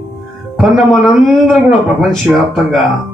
కొన్న మనందరూ కూడా ప్రపంచవ్యాప్తంగా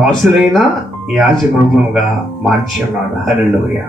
రాసులైన యాజకులుగా మార్చి ఉన్నాడు. హరిలోయ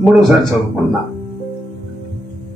మూడోసారి చదువుకున్నా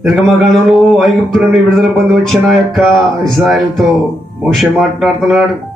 నిర్గమకాండంలో ఐగుప్తు నుండి విడుదల పొంది వచ్చిన యొక్క ఇజ్రాయెల్తో మోషే మాట్లాడుతున్నాడు.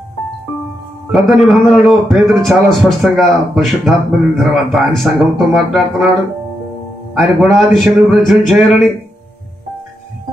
పెద్ద నిబంధనలో పేదలు చాలా స్పష్టంగా పరిశుద్ధాత్మ తర్వాత ఆయన సంఘంతో మాట్లాడుతున్నాడు. ఆయన గుణాదిశయం ప్రచురం చేయాలని.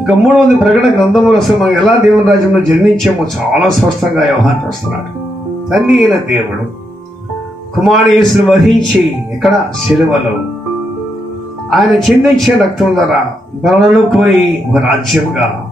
ఇక మూడవది ప్రకటన గ్రంథములు అసలు మనం ఎలా దేవుని రాజ్యంలో జన్మించామో చాలా స్పష్టంగా వ్యవహారం వస్తున్నాడు తల్లి అయిన దేవుడు కుమారు వహించి ఇక్కడ శిలువలో ఆయన చిందించే రక్తం ద్వారా బలలో కోరి ఒక రాజ్యంగా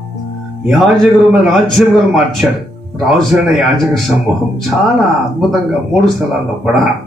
యాజగురు రాజ్యంగా మార్చాడు. రాజులైన యాజక సమూహం చాలా అద్భుతంగా మూడు స్థలాల్లో కూడా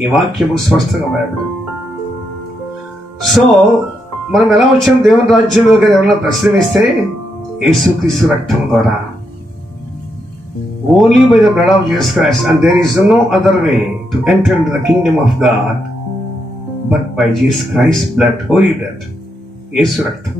ఈ వాక్యము స్పష్టంగా వేయబడింది సో మనం ఎలా వచ్చాం? దేవుని రాజ్యంలోకి ఎవరైనా ప్రశ్నిస్తే యేసుక్రీస్తు రక్తం ద్వారా. Only by the blood of Jesus Christ and there is no other way to enter in the kingdom of God but by Jesus Christ blood holy blood Yesu రక్తం.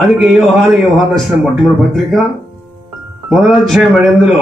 అందుకే యోహాను యోహాన్ రాసిన మొట్టమొదటి పత్రిక మొదలధ్యాయం ఎనిమిదిలో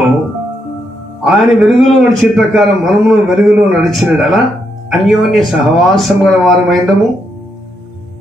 ఆయన వెలుగులో నడిచిన ప్రకారం మనము వెలుగులో నడిచినడలా అన్యోన్య సహవాసం గల వారమైందము.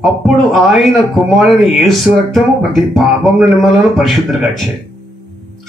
అప్పుడు ఆయన కుమారుని యేసు రక్తము ప్రతి పాపం నిమ్మలను పరిశుద్ధులుగా చేయి.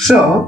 సో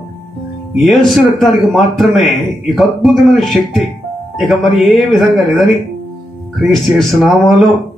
యేసు రక్తానికి మాత్రమే ఇక అద్భుతమైన శక్తి. ఇక మరి ఏ విధంగా లేదని క్రీస్తు యేసు నామంలో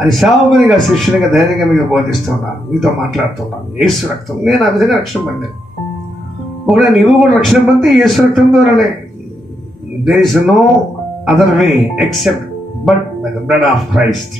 అని సేవకునిగా శిష్యునిగా ధైర్యంగా మీకు బోధిస్తున్నాను. మీతో మాట్లాడుతున్నాను. యేసు రక్తం. నేను ఆ విధంగా రక్షణ పొందాను. ఒకవేళ నీవు కూడా రక్షణ పొంది యేసు రక్తం ద్వారానే. There is no other way except but by the blood of Christ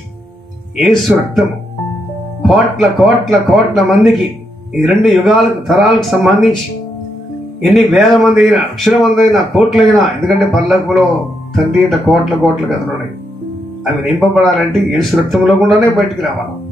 Yesu రక్తం కోట్ల కోట్ల కోట్ల మందికి ఈ రెండు యుగాలకు తరాలకు సంబంధించి ఎన్ని వేల మంది అయినా లక్షల మంది అయినా కోట్లైనా ఎందుకంటే పల్లకులో తండ్రి కోట్ల కోట్లు కథలు ఉన్నాయి. అవి నింపబడాలంటే యేసు రక్తంలో కూడానే బయటికి రావాలి.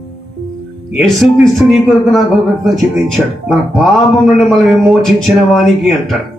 యేసుక్రీస్తు నీ కొరకు నా కొరకు రక్తం చెందించాడు మన పాపం నుండి మనం విమోచించిన వానికి అంటాడు.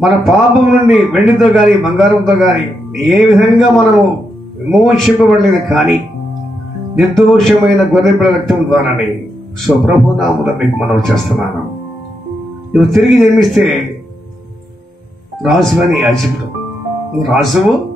మన పాపం నుండి వెండితో కానీ బంగారంతో కానీ ఏ విధంగా మనము విమోచింపబడలేదు కానీ నిర్దోషమైన గొర్రెపిల్ల రక్తం ద్వారానే సో ప్రభు మీకు మనం చేస్తున్నాను. నువ్వు తిరిగి జన్మిస్తే రాజువని యాజకుడు. నువ్వు రాజువు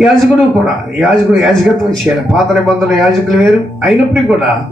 యాజకుడు కూడా యాజకుడు యాజకత్వం చేయాలి. పాత నిబంధన యాజకులు వేరు. అయినప్పటికీ కూడా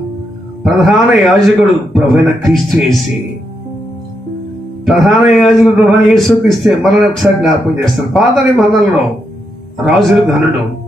ప్రధాన యాజకుడు ప్రభుైన క్రీస్తు వేసి ప్రధాన యాజకుడు ప్రభు యేసు క్రీస్తే మనల్ని ఒకసారి జ్ఞాపకం చేస్తారు పాత నిబంధనలో రాజులు ఘనుడు.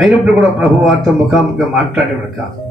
అయినప్పుడు కూడా ప్రభు వారితో ముఖాముఖిగా మాట్లాడేవాడు కాదు.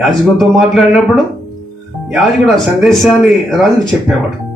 యాజకుడితో మాట్లాడినప్పుడు యాజకుడు ఆ సందేశాన్ని రాజుకు చెప్పేవాడు.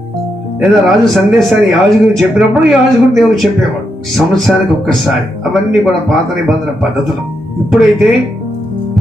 లేదా రాజు సందేశాన్ని యాజకుడు చెప్పినప్పుడు యాజకుడు దేవుడు చెప్పేవాడు. సంవత్సరానికి ఒక్కసారి. అవన్నీ కూడా పాత నిబంధన పద్ధతులు. ఇప్పుడైతే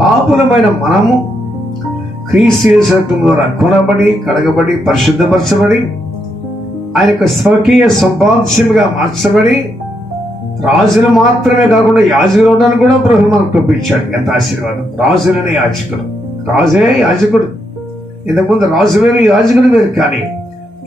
పాపులమైన మనము క్రీస్తు ద్వారా కొనబడి కడగబడి పరిశుద్ధపరచబడి ఆయన యొక్క స్వకీయ సంపాదస్యముగా మార్చబడి రాజులు మాత్రమే కాకుండా యాజకులు అవడానికి కూడా ప్రభు మనకు పంపించాడు ఎంత ఆశీర్వాదం. రాజులనే యాజకుడు రాజే యాజకుడు. ఇంతకుముందు రాజు వేరు యాజకుడు వేరు కానీ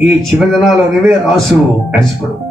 ఈ చివరి దినాల్లో రాజు రాసువు యాజకుడు.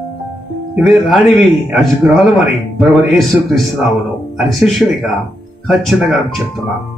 ఇవే రాణివి అజగ్రహాలు అని ప్రభు యేసు క్రీస్తున్నావును అని శిష్యునిగా ఖచ్చితంగా చెప్తున్నాను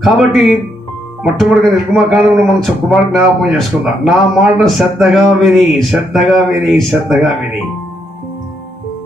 కాబట్టి మొట్టమొదటిగా నిర్గమకాండంలో మనం సుకుమార్ జ్ఞాపకం చేసుకుందాం. నా మాట శ్రద్ధగా విని శ్రద్ధగా విని శ్రద్ధగా విని.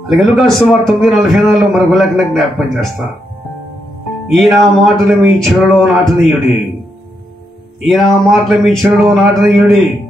అలాగే లుకాసు వారు తొమ్మిది నలభై నాలుగులో మరొక లేఖన జ్ఞాపకం చేస్తా. ఈ నా మాటలు మీ చివరిలో నాటనీయుడి. ఈ నా మాటలు మీ చివరిలో నాటనీయుడి.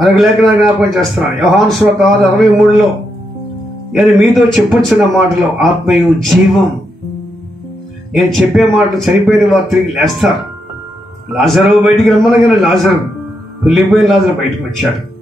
మనకు లేఖన జ్ఞాపకం చేస్తున్నాను యోహాన్ స్వత ఆరు అరవై మూడులో నేను మీతో చెప్పుచ్చిన మాటలో ఆత్మయు జీవం. నేను చెప్పే మాటలు చనిపోయిన వారు తిరిగి లేస్తారు. లాజరు బయటికి రమ్మనగానే లాజరు వెళ్ళిపోయిన లాజరు బయటకు వచ్చాడు.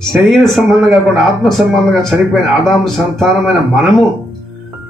శరీర సంబంధంగా కాకుండా ఆత్మ సంబంధంగా చనిపోయిన ఆదాము సంతానమైన మనము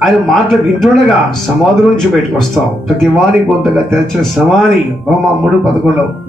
ఆయన మాటలు వింటుండగా సమాధుల నుంచి బయటకు వస్తాం. ప్రతి వారి కొంతగా తెరచిన సమాధి రోమా మూడు పదకొండవ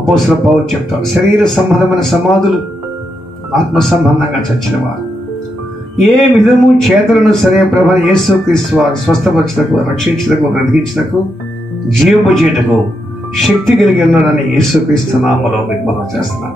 అపోసల పౌరు చెప్తారు శరీర సంబంధమైన సమాధులు ఆత్మ సంబంధంగా చచ్చిన వారు. ఏ విధము చేతలను సరే ప్రభ యేసు క్రీస్తు వారు స్వస్థపరచటకు రక్షించటకు బ్రతికించటకు జీవపచేటకు శక్తి కలిగి ఉన్నాడని యేసు క్రీస్తు నామలో మీకు మనం చేస్తున్నాం.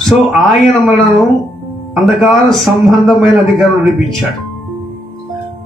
సో ఆయన మనను అంధకార సంబంధమైన అధికారులు నడిపించాడు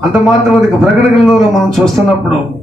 అంత మాత్రం అది ప్రకటనలో మనం చూస్తున్నప్పుడు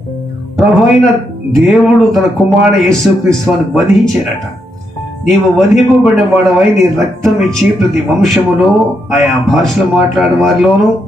ప్రభు అయిన దేవుడు తన కుమారుడు యేసుక్రీస్తుని వధించాడట. నీవు వధింపబడిన వాడవై నీ రక్తం ఇచ్చి ప్రతి వంశములో ఆయా భాషలు మాట్లాడే వారిలోనూ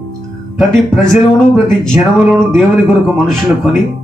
ప్రతి ప్రజలోనూ ప్రతి జనములోనూ దేవుని కొరకు మనుషులు కొని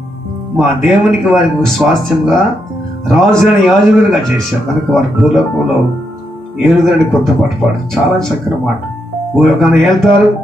మా దేవునికి వారికి స్వాస్థ్యంగా రాజులను యాజకులుగా చేశారు కనుక వారి భూలోకంలో ఏలుదండి కొత్త పాట పాడు చాలా చక్కని మాట. భూలోకాన్ని వెళ్తారు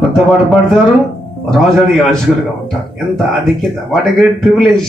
కొత్త పాట పాడతారు. రాజుని యాజకులుగా ఉంటారు. ఎంత అధిక్యత what a great privilege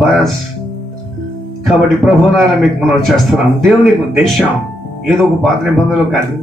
for కాబట్టి ప్రభునాల మీకు మనం చేస్తున్నాం దేవుని ఉద్దేశం ఏదో ఒక పాత నిబంధనలు కాదు.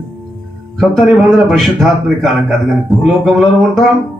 కొత్త నిబంధన పరిశుద్ధాత్మని కాలం కాదు. కానీ భూలోకంలోనూ ఉంటాం.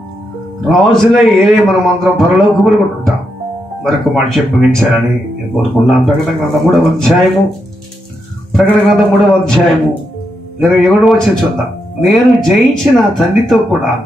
రాజులే ఏలే మనం అందరం పరలోకములు కూడా ఉంటాం. మరొక మాట చెప్పి నేను కోరుకున్నాను ప్రకటన గ్రంథం మూడవ అధ్యాయము. ప్రకటన గ్రంథం మూడవ అధ్యాయము. నేను ఎవడో వచ్చి చూద్దాం. నేను జయించిన తండ్రితో కూడా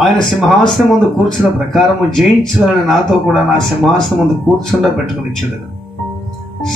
ఆయన సింహాసనం ముందు కూర్చున్న ప్రకారము జయించాలని నాతో కూడా నా సింహాసనం ముందు కూర్చుండ పెట్టుకుని ఇచ్చేది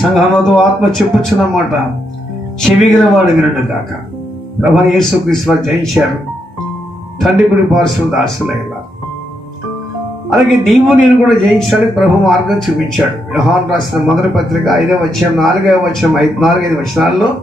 సంఘమతో ఆత్మ చెప్పుచున్నమాట చెవిగిన వాడు వినడు కాక ప్రభు యేసు జయించారు. తండ్రి గుడి పార్శ్వ దాసులైన అలాగే నీవు నేను కూడా జయించడానికి ప్రభు మార్గం చూపించాడు. వ్యవహాన్ రాసిన మొదటి పత్రిక ఐదవ వచ్చం నాలుగవ వచ్చం ఐదు నాలుగైదు వచనాల్లో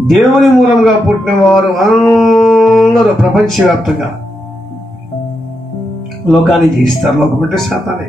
దేవుని మూలంగా పుట్టిన వారు అందరూ ప్రపంచవ్యాప్తంగా లోకాన్ని జయిస్తారు లోకం అంటే శాతానే.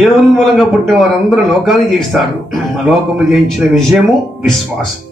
దేవుని మూలంగా పుట్టిన వారందరూ లోకాన్ని జయిస్తారు లోకము జయించిన విజయము విశ్వాసం.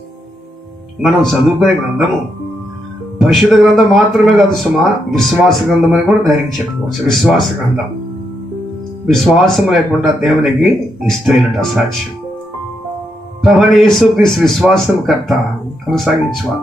మనం చదువుకునే గ్రంథము పరిశుద్ధ గ్రంథం మాత్రమే కాదు సుమా విశ్వాస గ్రంథం అని కూడా ధైర్యం చెప్పుకోవచ్చు. విశ్వాస గ్రంథం. విశ్వాసం లేకుండా దేవునికి ఇష్టమైనట్టు అసాధ్యం ప్రభని యేసు క్రీస్తు విశ్వాసం కర్త. కొనసాగించువా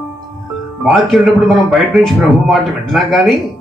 వాక్యం ఉన్నప్పుడు మనం బయట నుంచి ప్రభు మాట వింటున్నాం కానీ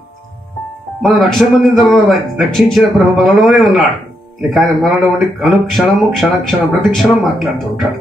మనం రక్షణ పొందిన తర్వాత రక్షించిన ప్రభు మనలోనే ఉన్నాడు. కానీ మనలో ఉండి అనుక్షణము క్షణక్షణం ప్రతిక్షణం మాట్లాడుతూ ఉంటాడు.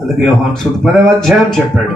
అందుకే యోహాన్ సుద్ పదవ అధ్యాయం చెప్పాడు.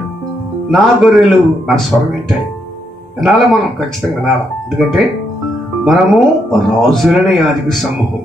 నా గొర్రెలు నా స్వరం వింటాయి. వినాలా మనం? ఖచ్చితంగా వినాలా. ఎందుకంటే మనము రాజులనే యాజక సమూహం.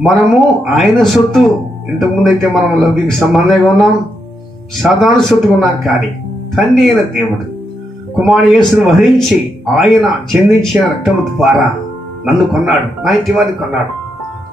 మనము ఆయన సొత్తు. ఇంతకుముందు అయితే మనం లౌకిక సంబంధంగా ఉన్నాం. సాధారణ సొత్తుకున్నాం కానీ తండ్రి అయిన దేవుడు. కుమారుడు యేసును వహించి ఆయన చెందించిన రక్తము ద్వారా నన్ను కొన్నాడు. నా ఇంటి వారిని కొన్నాడు.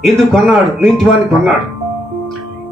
ఎందుకు కొన్నాడు? నీ ఇంటి వారిని కొన్నాడు.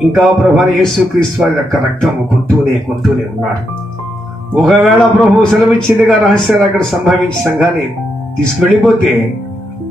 ఇంకా ప్రభాని యేసు క్రీస్తు వారి యొక్క రక్తము కొంటూనే కొంటూనే ఉన్నాడు. ఒకవేళ ప్రభు సెలవిచ్చిందిగా రహస్యాలు అక్కడ సంభవించి సంఘాన్ని తీసుకువెళ్ళిపోతే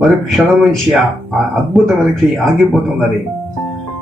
మరి క్షణం నుంచి ఆ ఆ అద్భుతమైన క్రియ ఆగిపోతుందని.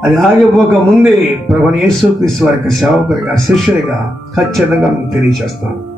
అది ఆగిపోక ముందే ప్రభుని యేసు క్రీస్తు వారి యొక్క సేవకుడిగా శిష్యునిగా ఖచ్చితంగా మీకు తెలియజేస్తాను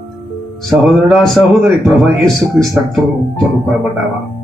సహోదరుడా సహోదరి ప్రభు యేసుక్రీస్తు రక్తంతో కొనబడ్డావా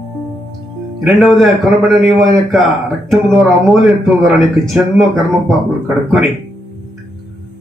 రెండవది కొనబడిన నీవు ఆయన యొక్క రక్తం ద్వారా అమూల్యత్వం ద్వారా నీ జన్మ కర్మ పాపలు కడుక్కొని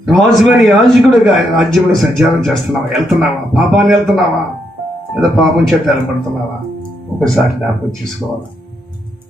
రాజువని యాజకుడిగా ఆయన రాజ్యంలో సంచారం చేస్తున్నావా? వెళ్తున్నావా? పాపాన్ని వెళ్తున్నావా? లేదా పాపం చేత వెళ్ళబడుతున్నావా ఒకసారి జ్ఞాపకం చేసుకోవాలి?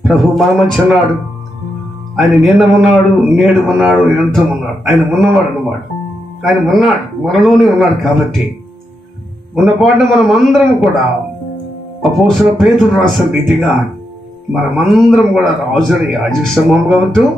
ప్రభు మన మధ్య ఉన్నాడు. ఆయన నిన్న ఉన్నాడు నేడు ఉన్నాడు ఎంతో ఉన్నాడు. ఆయన ఉన్నవాడు అన్నమాట ఆయన ఉన్నాడు మనలోనే ఉన్నాడు కాబట్టి ఉన్నపాటు మనం అందరం కూడా అపోసల పేతుడు రాసిన రీతిగా మనమందరం కూడా రాజుని యాజక సమూహం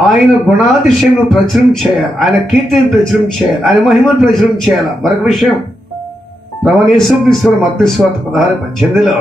ఆయన గుణాతిశయమును ప్రచురం చేయాలి. ఆయన కీర్తిని ప్రచురం చేయాలి. ఆయన మహిమను ప్రచురం చేయాలి. మరొక విషయం. రమణేశ్వర మత్స్వాత పదహారు పద్దెనిమిదిలో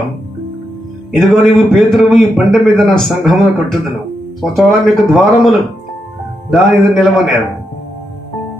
ఇదిగో నీవు పేతురువు ఈ బండ మీద నా సంఘమును కట్టుదును. స్వతహా మీకు ద్వారములు. దాని నిలవనేరు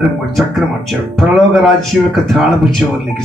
చక్రం వచ్చాడు పరలోక రాజ్యం యొక్క తాళపు చెవులు నీకు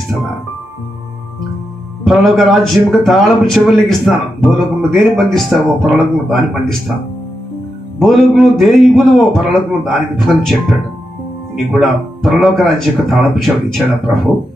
పరలోక రాజ్యం యొక్క తాళపు చెవులు నీకు భూలోకంలో దేని బంధిస్తావో పరలోకంలో దాన్ని బంధిస్తాను. భూలోకంలో దేని ఇవ్వదువో పరలోకంలో దాని ఇవ్వదని చెప్పాడు. నీకు కూడా పరలోక రాజ్యం యొక్క తాళపు చెవులు ఇచ్చాడా ప్రభు?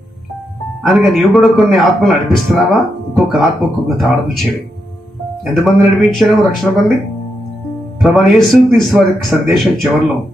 అనగా నీవు కూడా కొన్ని ఆత్మలు నడిపిస్తున్నావా? ఇంకొక ఆత్మ ఒక్కొక్క తాళపు చెవి ఎంతమంది నడిపించారు? రక్షణ పొంది? ప్రభా యేసు క్రీస్తు వారి సందేశం చివరిలో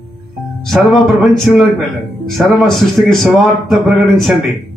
సర్వ ప్రపంచంలోకి వెళ్ళండి. సర్వ సృష్టికి స్వార్థ ప్రకటించండి.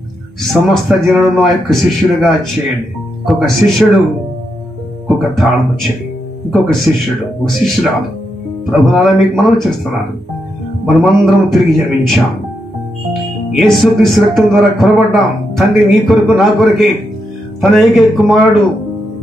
సమస్త జనులను ఆ యొక్క శిష్యులుగా చేయండి. ఒక శిష్యుడు ఒక తాళము చేయి. ఇంకొక శిష్యుడు ఒక శిష్యురాలు. ప్రభునాలా మీకు మనం చేస్తున్నాను మనమందరం తిరిగి జన్మించాం. యేసు రక్తం ద్వారా కొనబడ్డాం. తండ్రి నీ కొరకు నా కొరకే తన ఏకైక కుమారుడు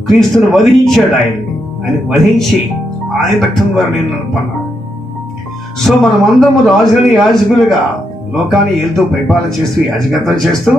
క్రీస్తును వధించాడు ఆయన్ని ఆయన వధించి ఆయన రక్తం ద్వారా నేను నడుపన్నాడు సో మనమందరము రాజులని యాజకులుగా లోకాన్ని వెళ్తూ పరిపాలన చేస్తూ యాజకత్వం చేస్తూ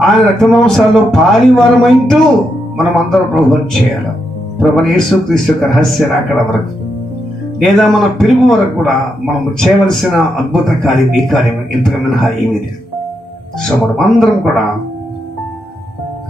ఆయన రక్తమాంసాల్లో పాలివారమైతూ మనం అందరం ప్రభుత్వం చేయాలి. ప్రభుని యేసు క్రీస్తు యొక్క రహస్య రాకడ వరకు. లేదా మన పిలుపు వరకు కూడా మనం చేయవలసిన అద్భుత కార్యం ఈ కార్యం ఇంతకు మినహా ఏమీ లేదు. సో మనం అందరం కూడా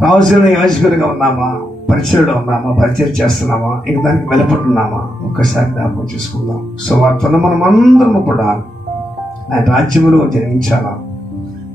రాజుల యాజకులుగా ఉన్నామా? పరిచయలో ఉన్నామా? పరిచయం చేస్తున్నామా? ఇంక దానికి వెలపడున్నామా? ఒక్కసారి జ్ఞాపకం చేసుకుందాం. సో వాటిలో మనం అందరం కూడా ఆయన రాజ్యంలో జన్మించాలా?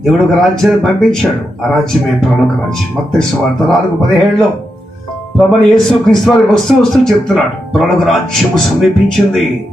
దేవుడు ఒక రాజ్యాన్ని పంపించాడు. ఆ రాజ్యమే ప్రముఖ రాజ్యం? మొత్తం సువార్త నాలుగు పదిహేడులో ప్రభుని యేసు క్రీస్తు వస్తూ వస్తూ చెప్తున్నాడు. ప్రముఖ రాజ్యము సమీపించింది.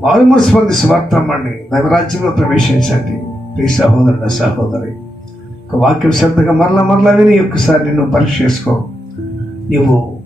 మారుమూరు స్పంది సువార్త అమ్మండి దైవరాజ్యంలో ప్రవేశించండి. ప్రియ సహోదరుడు సహోదరి ఒక వాక్యం శ్రద్ధగా మరలా మరలా విని ఒక్కసారి నిన్ను పరీక్ష చేసుకో. నువ్వు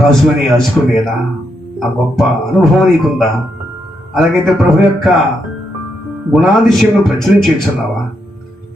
రాజుమని రాజుకోలేదా ఆ గొప్ప అనుభవం నీకుందా? అలాగైతే ప్రభు యొక్క గుణాదిశయంలో ప్రచురం చేస్తున్నావా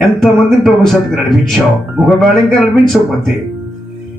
ఎంతమందిని ప్రభు నడిపించావు? ఒకవేళ ఇంకా నడిపించకపోతే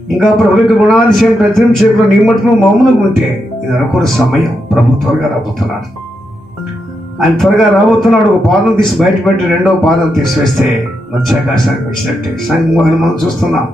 ఇంకా ప్రభు యొక్క గుణాదిశయం ప్రచురం చేయకుండా నీ మటును మౌనంగా ఉంటే ఇది అనుకున్న సమయం. ప్రభు త్వరగా రాబోతున్నాడు. ఆయన త్వరగా రాబోతున్నాడు. ఒక పాదం తీసి బయటపెట్టి రెండో పాదం తీసివేస్తే మత్స్యాకాశానికి వచ్చినట్టే. సంఘాలు మనం చూస్తున్నాం.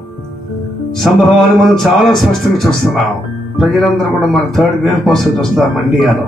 సంభవాలు మనం చాలా స్పష్టంగా చూస్తున్నాం. ప్రజలందరూ కూడా మన థర్డ్ వేవ్ కోసం చూస్తారు మన ఇండియాలో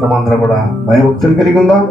మనమందరం కూడా భయభక్తులు కలిగి ఉందాం.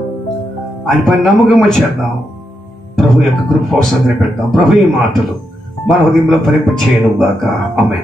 ఆయన పని నమ్మకం చేద్దాం. ప్రభు యొక్క కృప కోసం పెడతాం ప్రభు ఈ మాటలు మన హృదయంలో ఫలింప చేయను గాక. ఆమె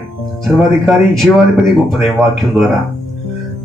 సర్వాధికారి జీవాధిపతి గొప్పదే వాక్యం ద్వారా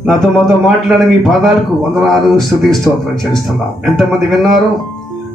నాతో మాతో మాట్లాడే మీ పాదాలకు వందనాలు స్థుతి స్తోత్రం చేస్తున్నాం ఎంతమంది విన్నారు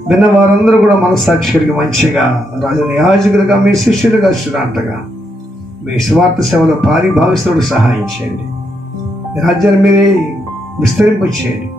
విన్న వారందరూ కూడా మనసాక్షిగా మంచిగా రాజుని యాజకులుగా మీ శిష్యులుగా అంటగా. మీ స్వార్థ సేవలో పారిభావిస్తుడు సహాయం చేయండి. రాజ్యాన్ని మీరే విస్తరింప చేయండి.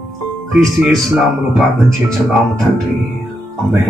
క్రీస్తు యేసునాములు ప్రార్థన చేస్తున్నాము తండ్రి. ఆమె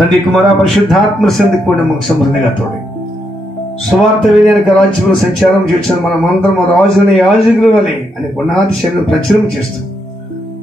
తండ్రి కుమార పరిశుద్ధాత్మ సంధి కూడా మాకు సమృద్ధిగా తోడి. స్వార్థ వినక రాజ్యంలో సంచారం చేసిన మనం అందరం రాజుని యాజకులు వలె అని గుణాతిశయంలో ప్రచురం చేస్తూ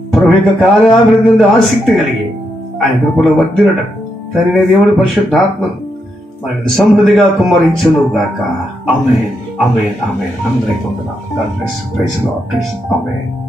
ప్రభు యొక్క కార్యాభివృద్ధి ఆసక్తి కలిగి ఆయన కృపలో వర్ధినడం. తండ్రి దేవుడు పరిశుద్ధాత్మను మరి సమృద్ధిగా కుమ్మరించును గాక. ఆమె ఆమె ఆమె అందరికీ వందనాలు. God bless praise Lord praise ఆమె